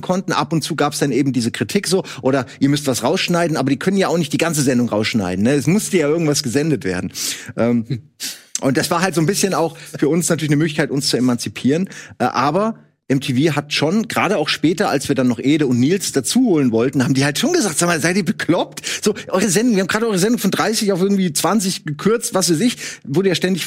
konnten. Ab und zu gab es dann eben diese Kritik so, oder ihr müsst was rausschneiden, aber die können ja auch nicht die ganze Sendung rausschneiden. Ne? Es musste ja irgendwas gesendet werden. Ähm, und das war halt so ein bisschen auch für uns natürlich eine Möglichkeit, uns zu emanzipieren. Äh, aber MTV hat schon, gerade auch später, als wir dann noch Ede und Nils dazu holen wollten, haben die halt schon gesagt, sag mal, seid ihr bekloppt? So, eure Sendung, wir haben gerade eure Sendung von 30 auf irgendwie 20 gekürzt, was weiß ich, wurde ja ständig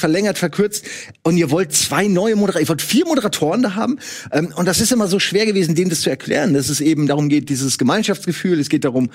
verlängert, verkürzt. Und ihr wollt zwei neue Moderatoren, ihr wollt vier Moderatoren da haben. Ähm, und das ist immer so schwer gewesen, denen das zu erklären, dass es eben darum geht, dieses Gemeinschaftsgefühl, es geht darum,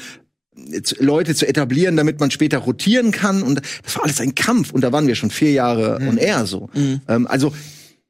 Leute zu etablieren, damit man später rotieren kann. Und das war alles ein Kampf. Und da waren wir schon vier Jahre und eher so. Ähm, also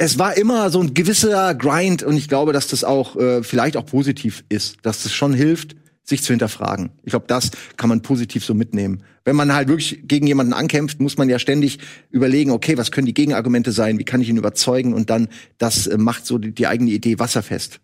es war immer so ein gewisser Grind und ich glaube, dass das auch äh, vielleicht auch positiv ist, dass das schon hilft, sich zu hinterfragen. Ich glaube, das kann man positiv so mitnehmen. Wenn man halt wirklich gegen jemanden ankämpft, muss man ja ständig überlegen, okay, was können die Gegenargumente sein, wie kann ich ihn überzeugen und dann das äh, macht so die, die eigene Idee wasserfest.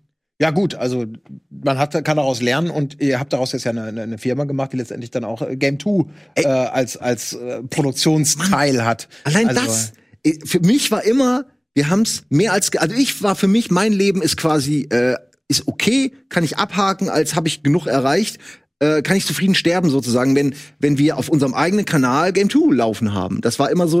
Ja, gut, also man hat, kann daraus lernen und ihr habt daraus jetzt ja eine, eine- Firma gemacht, die letztendlich dann auch äh, Game 2 äh, als, als äh, Produktionsteil hat. Allein also, das, äh, für mich war immer, wir haben's mehr als, also ich war für mich, mein Leben ist quasi, äh, ist okay, kann ich abhaken, als habe ich genug erreicht, äh, kann ich zufrieden sterben sozusagen, wenn wenn wir auf unserem eigenen Kanal Game 2 laufen haben. Das war immer so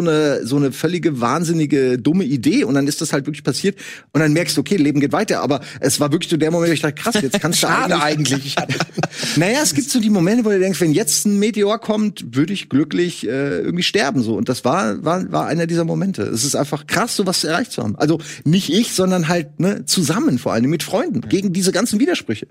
eine so eine völlige wahnsinnige dumme Idee und dann ist das halt wirklich passiert und dann merkst du, okay, Leben geht weiter, aber es war wirklich so der Moment, wo ich dachte, krass, jetzt kannst du Schade eigentlich. naja, es gibt so die Momente, wo du denkst, wenn jetzt ein Meteor kommt, würde ich glücklich äh, irgendwie sterben so und das war war war einer dieser Momente. Es ist einfach krass, sowas erreicht zu haben. Also nicht ich, sondern halt ne zusammen vor allem mit Freunden gegen diese ganzen Widersprüche.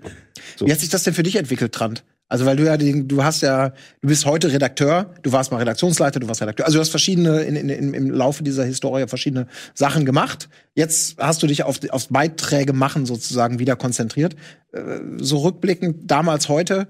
Wie hat sich das denn für dich entwickelt, Trant? Also weil du ja, den, du hast ja, du bist heute Redakteur, du warst mal Redaktionsleiter, du warst Redakteur. Also du hast verschiedene in, in, im Laufe dieser Historie verschiedene Sachen gemacht. Jetzt hast du dich auf aufs Beiträge machen sozusagen wieder konzentriert. Äh, so rückblickend damals heute,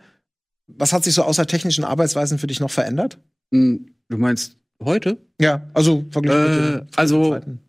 was hat sich so außer technischen Arbeitsweisen für dich noch verändert? Hm, Du meinst heute? Ja, also verglichen mit Äh, den also Zeiten.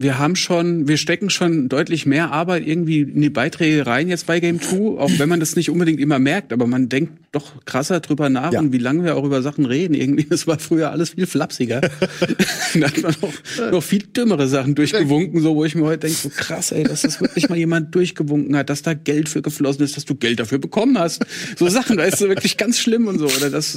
Wir haben schon, wir stecken schon deutlich mehr Arbeit irgendwie in die Beiträge rein jetzt bei Game 2, auch wenn man das nicht unbedingt immer merkt, aber man denkt doch krasser drüber nach Ja. und wie lange wir auch über Sachen reden. Irgendwie, das war früher alles viel flapsiger. da hat man auch noch viel dümmere Sachen durchgewunken, so wo ich mir heute denke, so krass, ey, dass das wirklich mal jemand durchgewunken hat, dass da Geld für geflossen ist, dass du Geld dafür bekommen hast. So Sachen, da ist wirklich ganz schlimm und so. Oder dass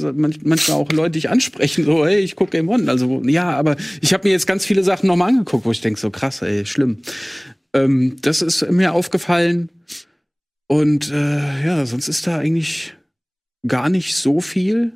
man, manchmal auch Leute dich ansprechen, so, hey, ich gucke Game One. Also ja, aber ich habe mir jetzt ganz viele Sachen nochmal angeguckt, wo ich denke, so krass, ey, schlimm. Ähm, das ist mir aufgefallen. Und äh, ja, sonst ist da eigentlich gar nicht so viel,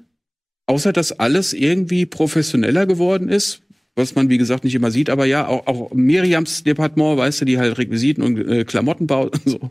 außer dass alles irgendwie professioneller geworden ist, was man wie gesagt nicht immer sieht, aber ja, auch, auch Miriams Departement, weißt du, die halt Requisiten und äh, Klamotten baut und so.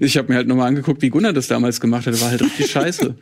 Ich habe mir halt nochmal angeguckt, wie Gunnar das damals gemacht hat, war halt richtig scheiße.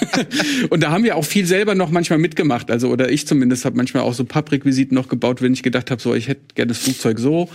und da haben wir auch viel selber noch manchmal mitgemacht, also oder ich zumindest habe manchmal auch so Papprequisiten noch gebaut, wenn ich gedacht habe, so ich hätte gerne das Flugzeug so.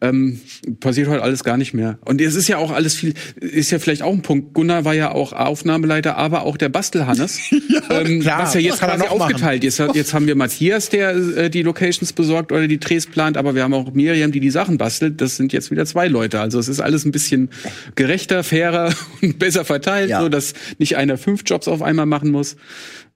Ähm, passiert heute alles gar nicht mehr. Und es ist ja auch alles viel, ist ja vielleicht auch ein Punkt. Gunnar war ja auch Aufnahmeleiter, aber auch der Bastelhannes. ähm, klar. was ja jetzt quasi aufgeteilt ist. Jetzt haben wir Matthias, der äh, die Locations besorgt oder die Drehs plant, aber wir haben auch Miriam, die die Sachen bastelt. Das sind jetzt wieder zwei Leute. Also es ist alles ein bisschen gerechter, fairer und besser verteilt, Ja. so dass nicht einer fünf Jobs auf einmal machen muss.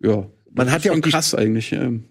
Ja, Man hat ja auch krass eigentlich. Ähm,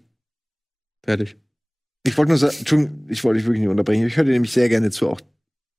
fertig. Ich wollte nur sagen, ich wollte dich wirklich nicht unterbrechen. Ich höre dir nämlich sehr gerne zu auch.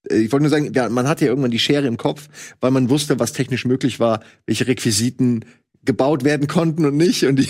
Äh, Ich wollte nur sagen, ja, man hatte ja irgendwann die Schere im Kopf, weil man wusste, was technisch möglich war, welche Requisiten gebaut werden konnten und nicht. Und die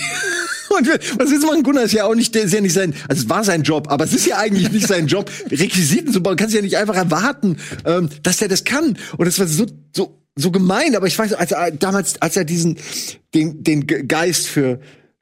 Und was willst du machen? Gunnar ist ja auch nicht, der ist ja nicht sein, also es war sein Job, aber es ist ja eigentlich nicht sein Job, Requisiten zu bauen. Kannst ja nicht einfach erwarten, ähm, dass er das kann. Und das war so, so, so gemein, aber ich weiß, als er damals, als er diesen, den, den Ge- Geist für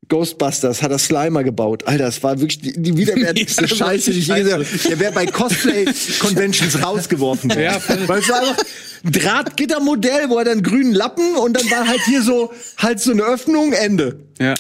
Ghostbusters hat er Slimer gebaut. Alter, das war wirklich die, die widerwärtigste Ja, das Scheiße, die ich je gesehen habe. Der wäre bei Cosplay-Conventions rausgeworfen worden. Ja. Weil es war einfach ein Drahtgittermodell, wo er dann grünen Lappen und dann war halt hier so, halt so eine Öffnung, Ende. Ja.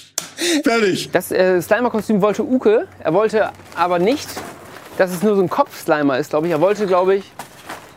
Fertig. Das äh, Slimer-Kostüm wollte Uke. Er wollte aber nicht, dass es nur so ein Kopf-Slimer ist, glaube ich. Er wollte, glaube ich,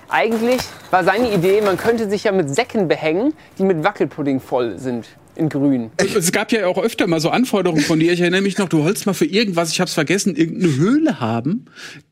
eigentlich war seine Idee, man könnte sich ja mit Säcken behängen, die mit Wackelpudding voll sind. In grün. Es gab ja auch öfter mal so Anforderungen von dir. Ich erinnere mich noch, du wolltest mal für irgendwas, ich hab's vergessen, irgendeine Höhle haben,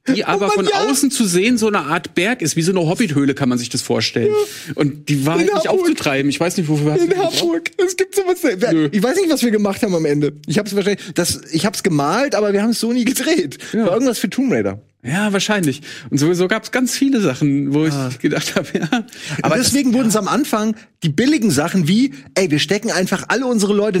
die aber man von ja- außen zu sehen so eine Art Berg ist, wie so eine Hobbit-Höhle kann man sich das vorstellen. Und die war In halt nicht aufzutreiben. Ich weiß nicht, wofür du In? Hamburg. Es gibt sowas. Nö. Ich weiß nicht, was wir gemacht haben am Ende. Ich habe es wahrscheinlich, das, ich habe es gemalt, aber wir haben es so nie gedreht. War irgendwas für Tomb Raider. Ja, wahrscheinlich. Und sowieso gab's ganz viele Sachen, wo ich Ah. gedacht habe, ja. Aber deswegen wurden es am Anfang die billigen Sachen wie, ey, wir stecken einfach alle unsere Leute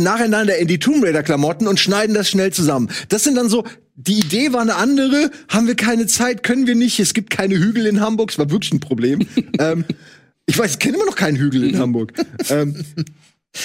nacheinander in die Tomb Raider Klamotten und schneiden das schnell zusammen. Das sind dann so die Idee war eine andere, haben wir keine Zeit, können wir nicht, es gibt keine Hügel in Hamburg, es war wirklich ein Problem. ähm, ich weiß, ich kenne immer noch keinen Hügel in Hamburg. ähm,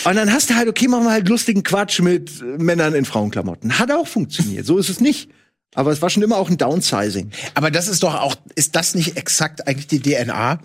und dann hast du halt, okay, machen wir halt lustigen Quatsch mit Männern in Frauenklamotten. Hat auch funktioniert, so ist es nicht. Aber es war schon immer auch ein Downsizing. Aber das ist doch auch, ist das nicht exakt eigentlich die DNA?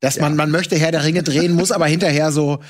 Dass man, man möchte Herr der Ringe drehen, muss aber hinterher so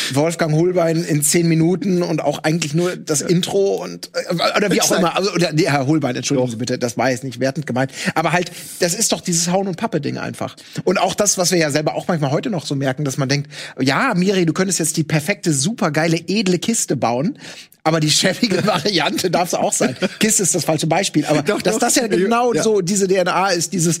Wolfgang Holbein in zehn Minuten und auch eigentlich nur das Intro und äh, oder wie auch immer. Also, oder, nee, Herr Holbein, entschuldigen Sie bitte, das war jetzt nicht wertend gemeint. Aber halt, das ist doch dieses Hauen- und Pappe-Ding einfach. Und auch das, was wir ja selber auch manchmal heute noch so merken, dass man denkt, ja, Miri, du könntest jetzt die perfekte, supergeile, edle Kiste bauen. Aber die schäbige Variante darf es auch sein. Kiste ist das falsche Beispiel. Aber Doch, dass doch. das ja genau Ja. so diese DNA ist, dieses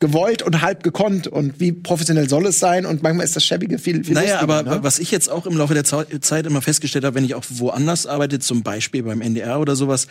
gewollt und halb gekonnt und wie professionell soll es sein und manchmal ist das Schäbige viel, viel Naja, aber ne? was ich jetzt auch im Laufe der Zeit immer festgestellt habe, wenn ich auch woanders arbeite, zum Beispiel beim NDR oder sowas,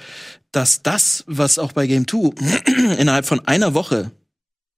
dass das, was auch bei Game 2 innerhalb von einer Woche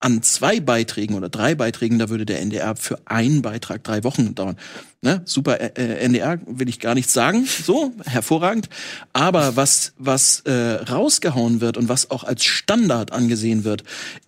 an zwei Beiträgen oder drei Beiträgen, da würde der NDR für einen Beitrag drei Wochen dauern. Ne? Super äh, äh, NDR will ich gar nichts sagen, so hervorragend. Aber was was äh, rausgehauen wird und was auch als Standard angesehen wird,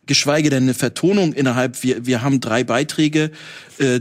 geschweige denn eine Vertonung innerhalb, wir wir haben drei Beiträge, äh,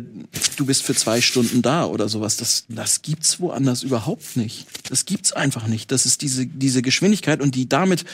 du bist für zwei Stunden da oder sowas. Das das gibt's woanders überhaupt nicht. Das gibt's einfach nicht. Das ist diese diese Geschwindigkeit und die damit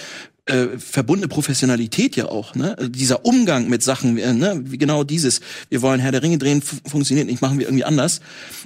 äh, verbundene Professionalität ja auch, ne? Also Dieser Umgang mit Sachen, äh, ne? Wie genau dieses, wir wollen Herr der Ringe drehen, fu- funktioniert nicht, machen wir irgendwie anders.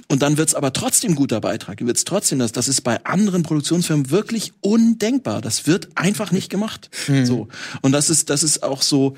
Und dann wird's aber trotzdem guter Beitrag. Wird's trotzdem das. Das ist bei anderen Produktionsfirmen wirklich undenkbar. Das wird einfach nicht gemacht. So. Und das ist, das ist auch so,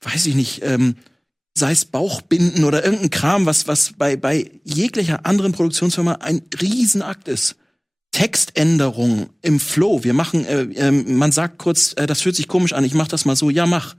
weiß ich nicht, ähm, sei es Bauchbinden oder irgendein Kram, was, was bei, bei jeglicher anderen Produktionsfirma ein Riesenakt ist. Textänderung im Flow. Wir machen, äh, ähm, man sagt kurz, äh, das fühlt sich komisch an, ich mach das mal so, ja, mach.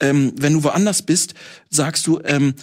Ähm, wenn du woanders bist, sagst du, ähm,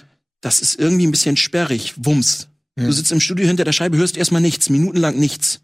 das ist irgendwie ein bisschen sperrig, Wumms. Du sitzt im Studio hinter der Scheibe, hörst erstmal nichts, minutenlang nichts.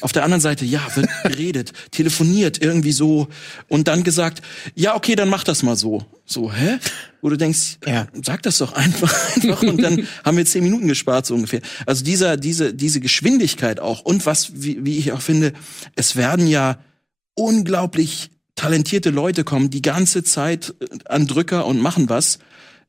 Auf der anderen Seite, ja, wird geredet, telefoniert irgendwie so und dann gesagt, ja, okay, dann mach das mal so. So, hä? Wo du denkst, Ja. sag das doch einfach, einfach und dann haben wir zehn Minuten gespart, so ungefähr. Also dieser, diese, diese Geschwindigkeit auch und was, wie, wie ich auch finde, es werden ja unglaublich talentierte Leute kommen, die ganze Zeit an Drücker und machen was,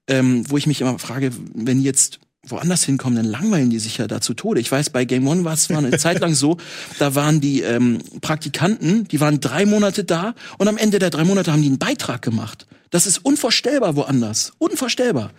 ähm, wo ich mich immer frage, wenn jetzt woanders hinkommen, dann langweilen die sich ja da zu Tode. Ich weiß, bei Game One war es war eine Zeit lang so, da waren die ähm, Praktikanten, die waren drei Monate da und am Ende der drei Monate haben die einen Beitrag gemacht. Das ist unvorstellbar woanders. Unvorstellbar.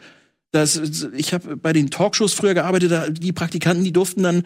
Das, ich habe bei den Talkshows früher gearbeitet, da, die Praktikanten, die durften dann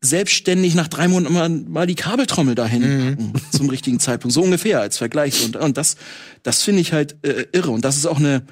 selbstständig nach drei Monaten mal, mal die Kabeltrommel dahin packen, zum richtigen Zeitpunkt. So ungefähr als Vergleich. Und, und das, das finde ich halt äh, irre. Und das ist auch eine,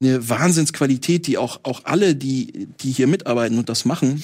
eine Wahnsinnsqualität, die auch, auch alle, die, die hier mitarbeiten und das machen,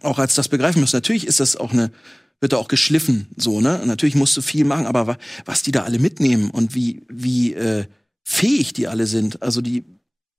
auch als das begreifen müssen. Natürlich ist das auch eine, wird da auch geschliffen, so, ne? Natürlich musst du viel machen, aber wa was die da alle mitnehmen und wie, wie äh, fähig die alle sind. Also die,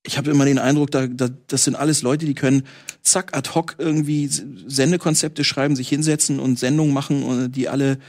ich habe immer den Eindruck, da, da, das sind alles Leute, die können zack ad hoc irgendwie Sendekonzepte schreiben, sich hinsetzen und Sendungen machen, und die alle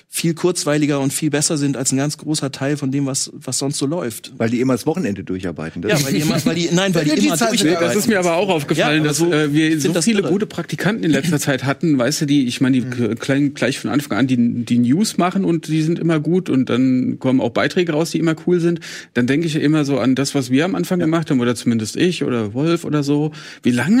viel kurzweiliger und viel besser sind als ein ganz großer Teil von dem, was, was sonst so läuft. Weil die immer das Wochenende durcharbeiten. Das Ja, ist- weil die immer, weil die, nein, weil die Ja, die immer Zeit- durcharbeiten. Das ist mir aber auch aufgefallen, Ja, dass aber so- äh, wir so viele irre. gute Praktikanten in letzter Zeit hatten, weißt du, die, ich meine, die Mhm. klein, gleich von Anfang an die, die News machen und die sind immer gut und dann kommen auch Beiträge raus, die immer cool sind. Dann denke ich ja immer so an das, was wir am Anfang gemacht haben, oder zumindest ich oder Wolf oder so, wie lange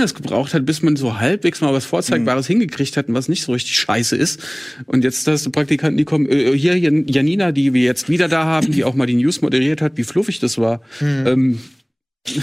das gebraucht hat, bis man so halbwegs mal was Vorzeigbares Mhm. hingekriegt hat und was nicht so richtig scheiße ist. Und jetzt hast du Praktikanten, die kommen, äh, hier Jan- Janina, die wir jetzt wieder da haben, die auch mal die News moderiert hat, wie fluffig das war. Ähm,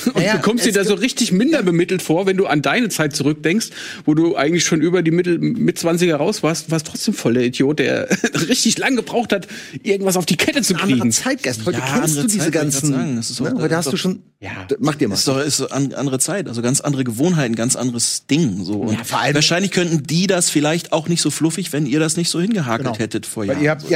und Naja, du kommst dir da so richtig minder bemittelt vor, wenn du an deine Zeit zurückdenkst, wo du eigentlich schon über die Mittel mit 20er raus warst, warst trotzdem voll der Idiot, der richtig lang gebraucht hat, irgendwas auf die Kette zu Ein anderer kriegen. Zeitgeist. Heute Ja, kennst du andere diese Zeit, ganzen. sagen. Das ist ne? Heute hast doch- du schon. Ja. Mach dir mal. Ist doch ist so an, andere Zeit, also ganz andere Gewohnheiten, ganz anderes Ding. So. Und vor allem- wahrscheinlich könnten die das vielleicht auch nicht so fluffig, wenn ihr das nicht so hingehakelt Genau. hättet vor Weil Jahren. ihr habt, ihr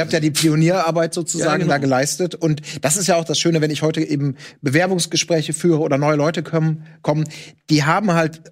habt ja die Pionierarbeit sozusagen Ja, genau. da geleistet. Und das ist ja auch das Schöne, wenn ich heute eben Bewerbungsgespräche führe oder neue Leute kommen, kommen die haben halt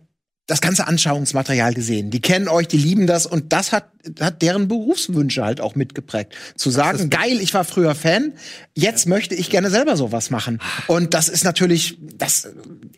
das ganze Anschauungsmaterial gesehen. Die kennen euch, die lieben das und das hat, hat deren Berufswünsche halt auch mitgeprägt. Zu sagen, geil, ich war früher Fan, jetzt möchte ich gerne selber sowas machen. Und das ist natürlich, das,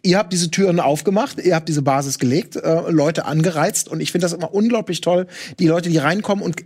ihr habt diese Türen aufgemacht, ihr habt diese Basis gelegt, äh, Leute angereizt und ich finde das immer unglaublich toll, die Leute, die reinkommen und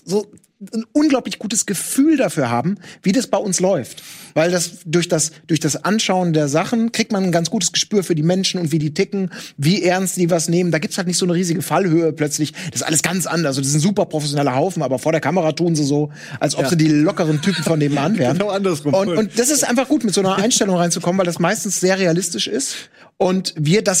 so ein unglaublich gutes Gefühl dafür haben, wie das bei uns läuft. Weil das durch das, durch das Anschauen der Sachen kriegt man ein ganz gutes Gespür für die Menschen und wie die ticken, wie ernst die was nehmen. Da gibt's halt nicht so eine riesige Fallhöhe plötzlich. Das ist alles ganz anders. Also, das ist ein super professioneller Haufen, aber vor der Kamera tun sie so, als ob Ja. sie die lockeren Typen von nebenan wären. Genau andersrum. Und, und das ist einfach gut, mit so einer Einstellung reinzukommen, weil das meistens sehr realistisch ist. Und wir das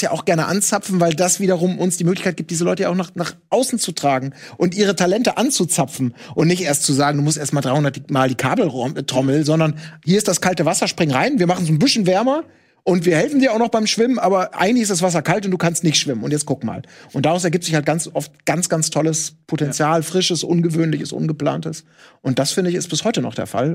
ja auch gerne anzapfen, weil das wiederum uns die Möglichkeit gibt, diese Leute ja auch nach, nach außen zu tragen und ihre Talente anzuzapfen und nicht erst zu sagen, du musst erst mal 300 Mal die Kabeltrommel, sondern hier ist das kalte Wasser, spring rein, wir machen es ein bisschen wärmer und wir helfen dir auch noch beim Schwimmen, aber eigentlich ist das Wasser kalt und du kannst nicht schwimmen. Und jetzt guck mal. Und daraus ergibt sich halt ganz oft ganz, ganz tolles Potenzial, frisches, ungewöhnliches, ungeplantes. Und das finde ich ist bis heute noch der Fall.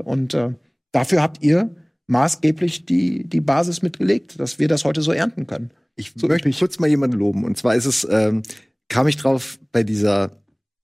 Und äh, dafür habt ihr maßgeblich die, die Basis mitgelegt, dass wir das heute so ernten können. Ich möchte kurz mal jemanden loben. Und zwar ist es, ähm, kam ich drauf bei dieser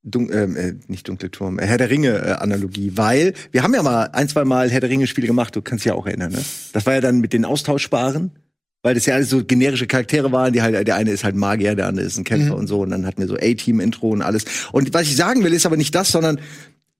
Dun ähm, äh, nicht dunkle Turm, äh, Herr der Ringe äh, Analogie, weil wir haben ja mal ein, zwei Mal Herr der Ringe Spiele gemacht, du kannst dich ja auch erinnern, ne? Das war ja dann mit den Austauschbaren, weil das ja alles so generische Charaktere waren, die halt der eine ist halt Magier, der andere ist ein Kämpfer Mhm. und so und dann hatten wir so A-Team Intro und alles. Und was ich sagen will, ist aber nicht das, sondern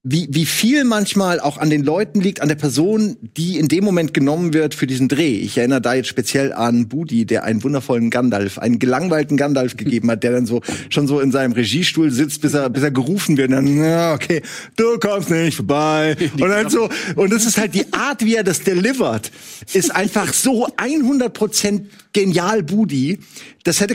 wie, wie viel manchmal auch an den Leuten liegt, an der Person, die in dem Moment genommen wird für diesen Dreh. Ich erinnere da jetzt speziell an Budi, der einen wundervollen Gandalf, einen gelangweilten Gandalf gegeben hat, der dann so schon so in seinem Regiestuhl sitzt, bis er, bis er gerufen wird. Und dann, ja, okay, du kommst nicht vorbei. Und dann so, und das ist halt die Art, wie er das delivert, ist einfach so 100% genial Budi. Das hätte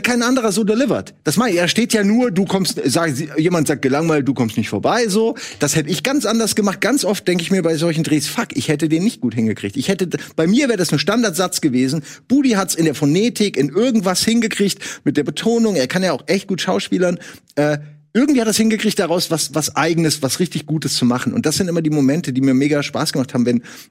kein anderer so delivered. Das meine ich, er steht ja nur, du kommst, sag, jemand sagt gelangweilt, du kommst nicht vorbei, so. Das hätte ich ganz anders gemacht. Ganz oft denke ich mir bei solchen Drehs, fuck, ich hätte den nicht gut hingekriegt. Ich hätte, bei mir wäre das ein Standardsatz gewesen. Budi hat's in der Phonetik, in irgendwas hingekriegt, mit der Betonung. Er kann ja auch echt gut schauspielern. Äh, irgendwie hat er es hingekriegt, daraus was, was eigenes, was richtig Gutes zu machen. Und das sind immer die Momente, die mir mega Spaß gemacht haben, wenn,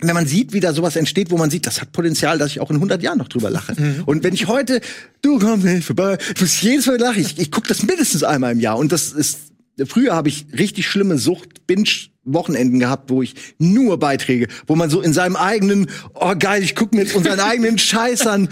wenn man sieht, wie da sowas entsteht, wo man sieht, das hat Potenzial, dass ich auch in 100 Jahren noch drüber lache. Und wenn ich heute, du kommst nicht vorbei, ich muss jedes Mal lachen. Ich, ich gucke das mindestens einmal im Jahr. Und das ist, früher habe ich richtig schlimme Sucht, Binge, Wochenenden gehabt, wo ich nur Beiträge, wo man so in seinem eigenen, oh geil, ich gucke mir jetzt unseren eigenen Scheiß an,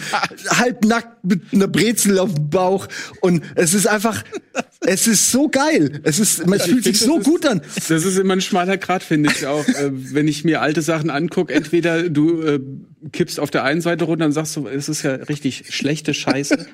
halb nackt mit einer Brezel auf dem Bauch und es ist einfach, es ist so geil. Es ist, es fühlt sich so gut an. Das ist immer ein schmaler Grad, finde ich auch. äh, wenn ich mir alte Sachen angucke, entweder du äh, kippst auf der einen Seite runter und sagst so, es ist ja richtig schlechte Scheiße.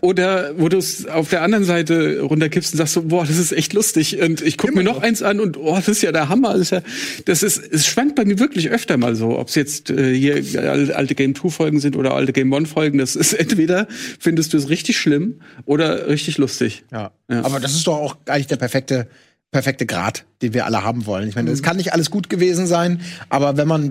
Oder wo du es auf der anderen Seite runterkippst und sagst so, boah, das ist echt lustig. Und ich gucke mir noch eins an und oh, das ist ja der Hammer. Das ist, ja, das ist es schwankt bei mir wirklich öfter mal so. Ob es jetzt äh, hier al- alte Game 2 Folgen sind oder alte Game 1 Folgen, das ist entweder findest du es richtig schlimm oder richtig lustig. Ja. Aber das ist doch auch eigentlich der perfekte perfekte Grad, den wir alle haben wollen. Ich meine, es kann nicht alles gut gewesen sein, aber wenn man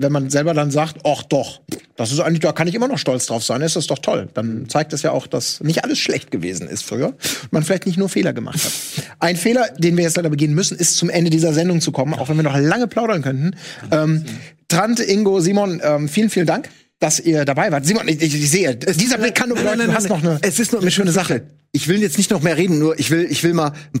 wenn man selber dann sagt, ach doch, das ist eigentlich, da kann ich immer noch stolz drauf sein, ist das doch toll. Dann zeigt das ja auch, dass nicht alles schlecht gewesen ist früher. Man vielleicht nicht nur Fehler gemacht hat. Ein Fehler, den wir jetzt leider begehen müssen, ist zum Ende dieser Sendung zu kommen, auch wenn wir noch lange plaudern könnten. Ähm, Trant, Ingo, Simon, ähm, vielen, vielen Dank, dass ihr dabei wart. Simon, ich, ich, ich sehe, dieser Blick kann nur bedeuten, du hast noch eine, es ist nur eine schöne Sache. Ich will jetzt nicht noch mehr reden, nur ich will, ich will mal ein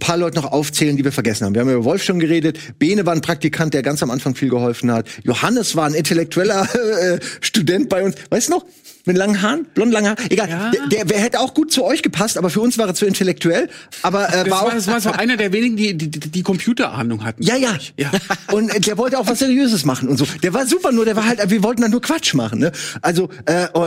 paar Leute noch aufzählen, die wir vergessen haben. Wir haben über Wolf schon geredet. Bene war ein Praktikant, der ganz am Anfang viel geholfen hat. Johannes war ein intellektueller äh, Student bei uns. Weißt du noch? Mit langen Haaren? Blond langen Haaren? Egal. Der, der, der hätte auch gut zu euch gepasst, aber für uns war er zu intellektuell. Aber äh, Das war, war, auch, das war so einer der wenigen, die die, die Computerahnung hatten. Ja, ja. ja. Und äh, der wollte auch was Seriöses machen und so. Der war super, nur der war halt, wir wollten dann nur Quatsch machen. Ne? Also, äh, oh,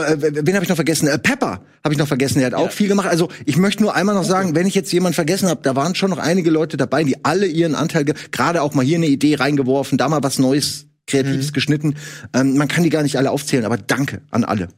äh, wen habe ich noch vergessen? Äh, Pepper habe ich noch vergessen, der hat auch viel gemacht. Also, ich möchte nur einmal noch sagen, wenn ich jetzt jemanden vergessen habe, da waren schon noch einige Leute dabei, die alle ihren Anteil, ge- gerade auch mal hier eine Idee reingeworfen, da mal was Neues, Kreatives geschnitten. Ähm, man kann die gar nicht alle aufzählen, aber danke an alle.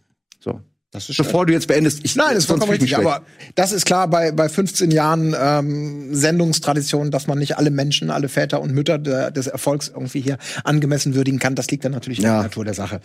So. Das ist Bevor du jetzt beendest, ich Nein, das ist vollkommen richtig. Aber das ist klar bei, bei 15 Jahren ähm, Sendungstradition, dass man nicht alle Menschen, alle Väter und Mütter der, des Erfolgs irgendwie hier angemessen würdigen kann. Das liegt dann natürlich in Ja. der Natur der Sache.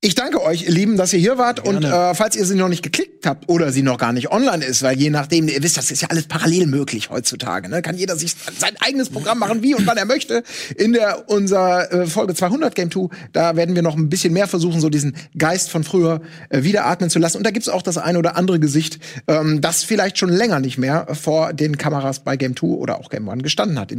Ich danke euch, ihr Lieben, dass ihr hier wart. Und äh, falls ihr sie noch nicht geklickt habt oder sie noch gar nicht online ist, weil je nachdem, ihr wisst, das ist ja alles parallel möglich heutzutage. Ne? Kann jeder sich sein eigenes Programm machen, wie und wann er möchte. In der unserer äh, Folge 200 Game 2, da werden wir noch ein bisschen mehr versuchen, so diesen Geist von früher äh, wieder atmen zu lassen. Und da gibt's auch das eine oder andere Gesicht, ähm, das vielleicht schon länger nicht mehr vor den Kameras bei Game 2 oder auch Game 1 gestanden hat. In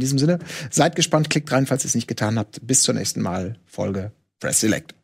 diesem Sinne, seid gespannt, klickt rein, falls ihr es nicht getan habt. Bis zur nächsten Mal, Folge Press Select.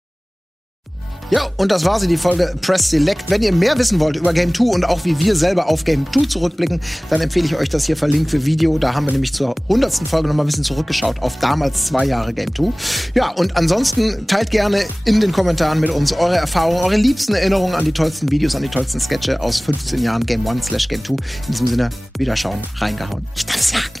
Ja, und das war sie, die Folge Press Select. Wenn ihr mehr wissen wollt über Game 2 und auch wie wir selber auf Game 2 zurückblicken, dann empfehle ich euch das hier verlinkte Video. Da haben wir nämlich zur 100. Folge noch mal ein bisschen zurückgeschaut auf damals zwei Jahre Game 2. Ja, und ansonsten teilt gerne in den Kommentaren mit uns eure Erfahrungen, eure liebsten Erinnerungen an die tollsten Videos, an die tollsten Sketche aus 15 Jahren Game 1 slash Game 2. In diesem Sinne, wieder schauen, reingehauen. Ich darf sagen.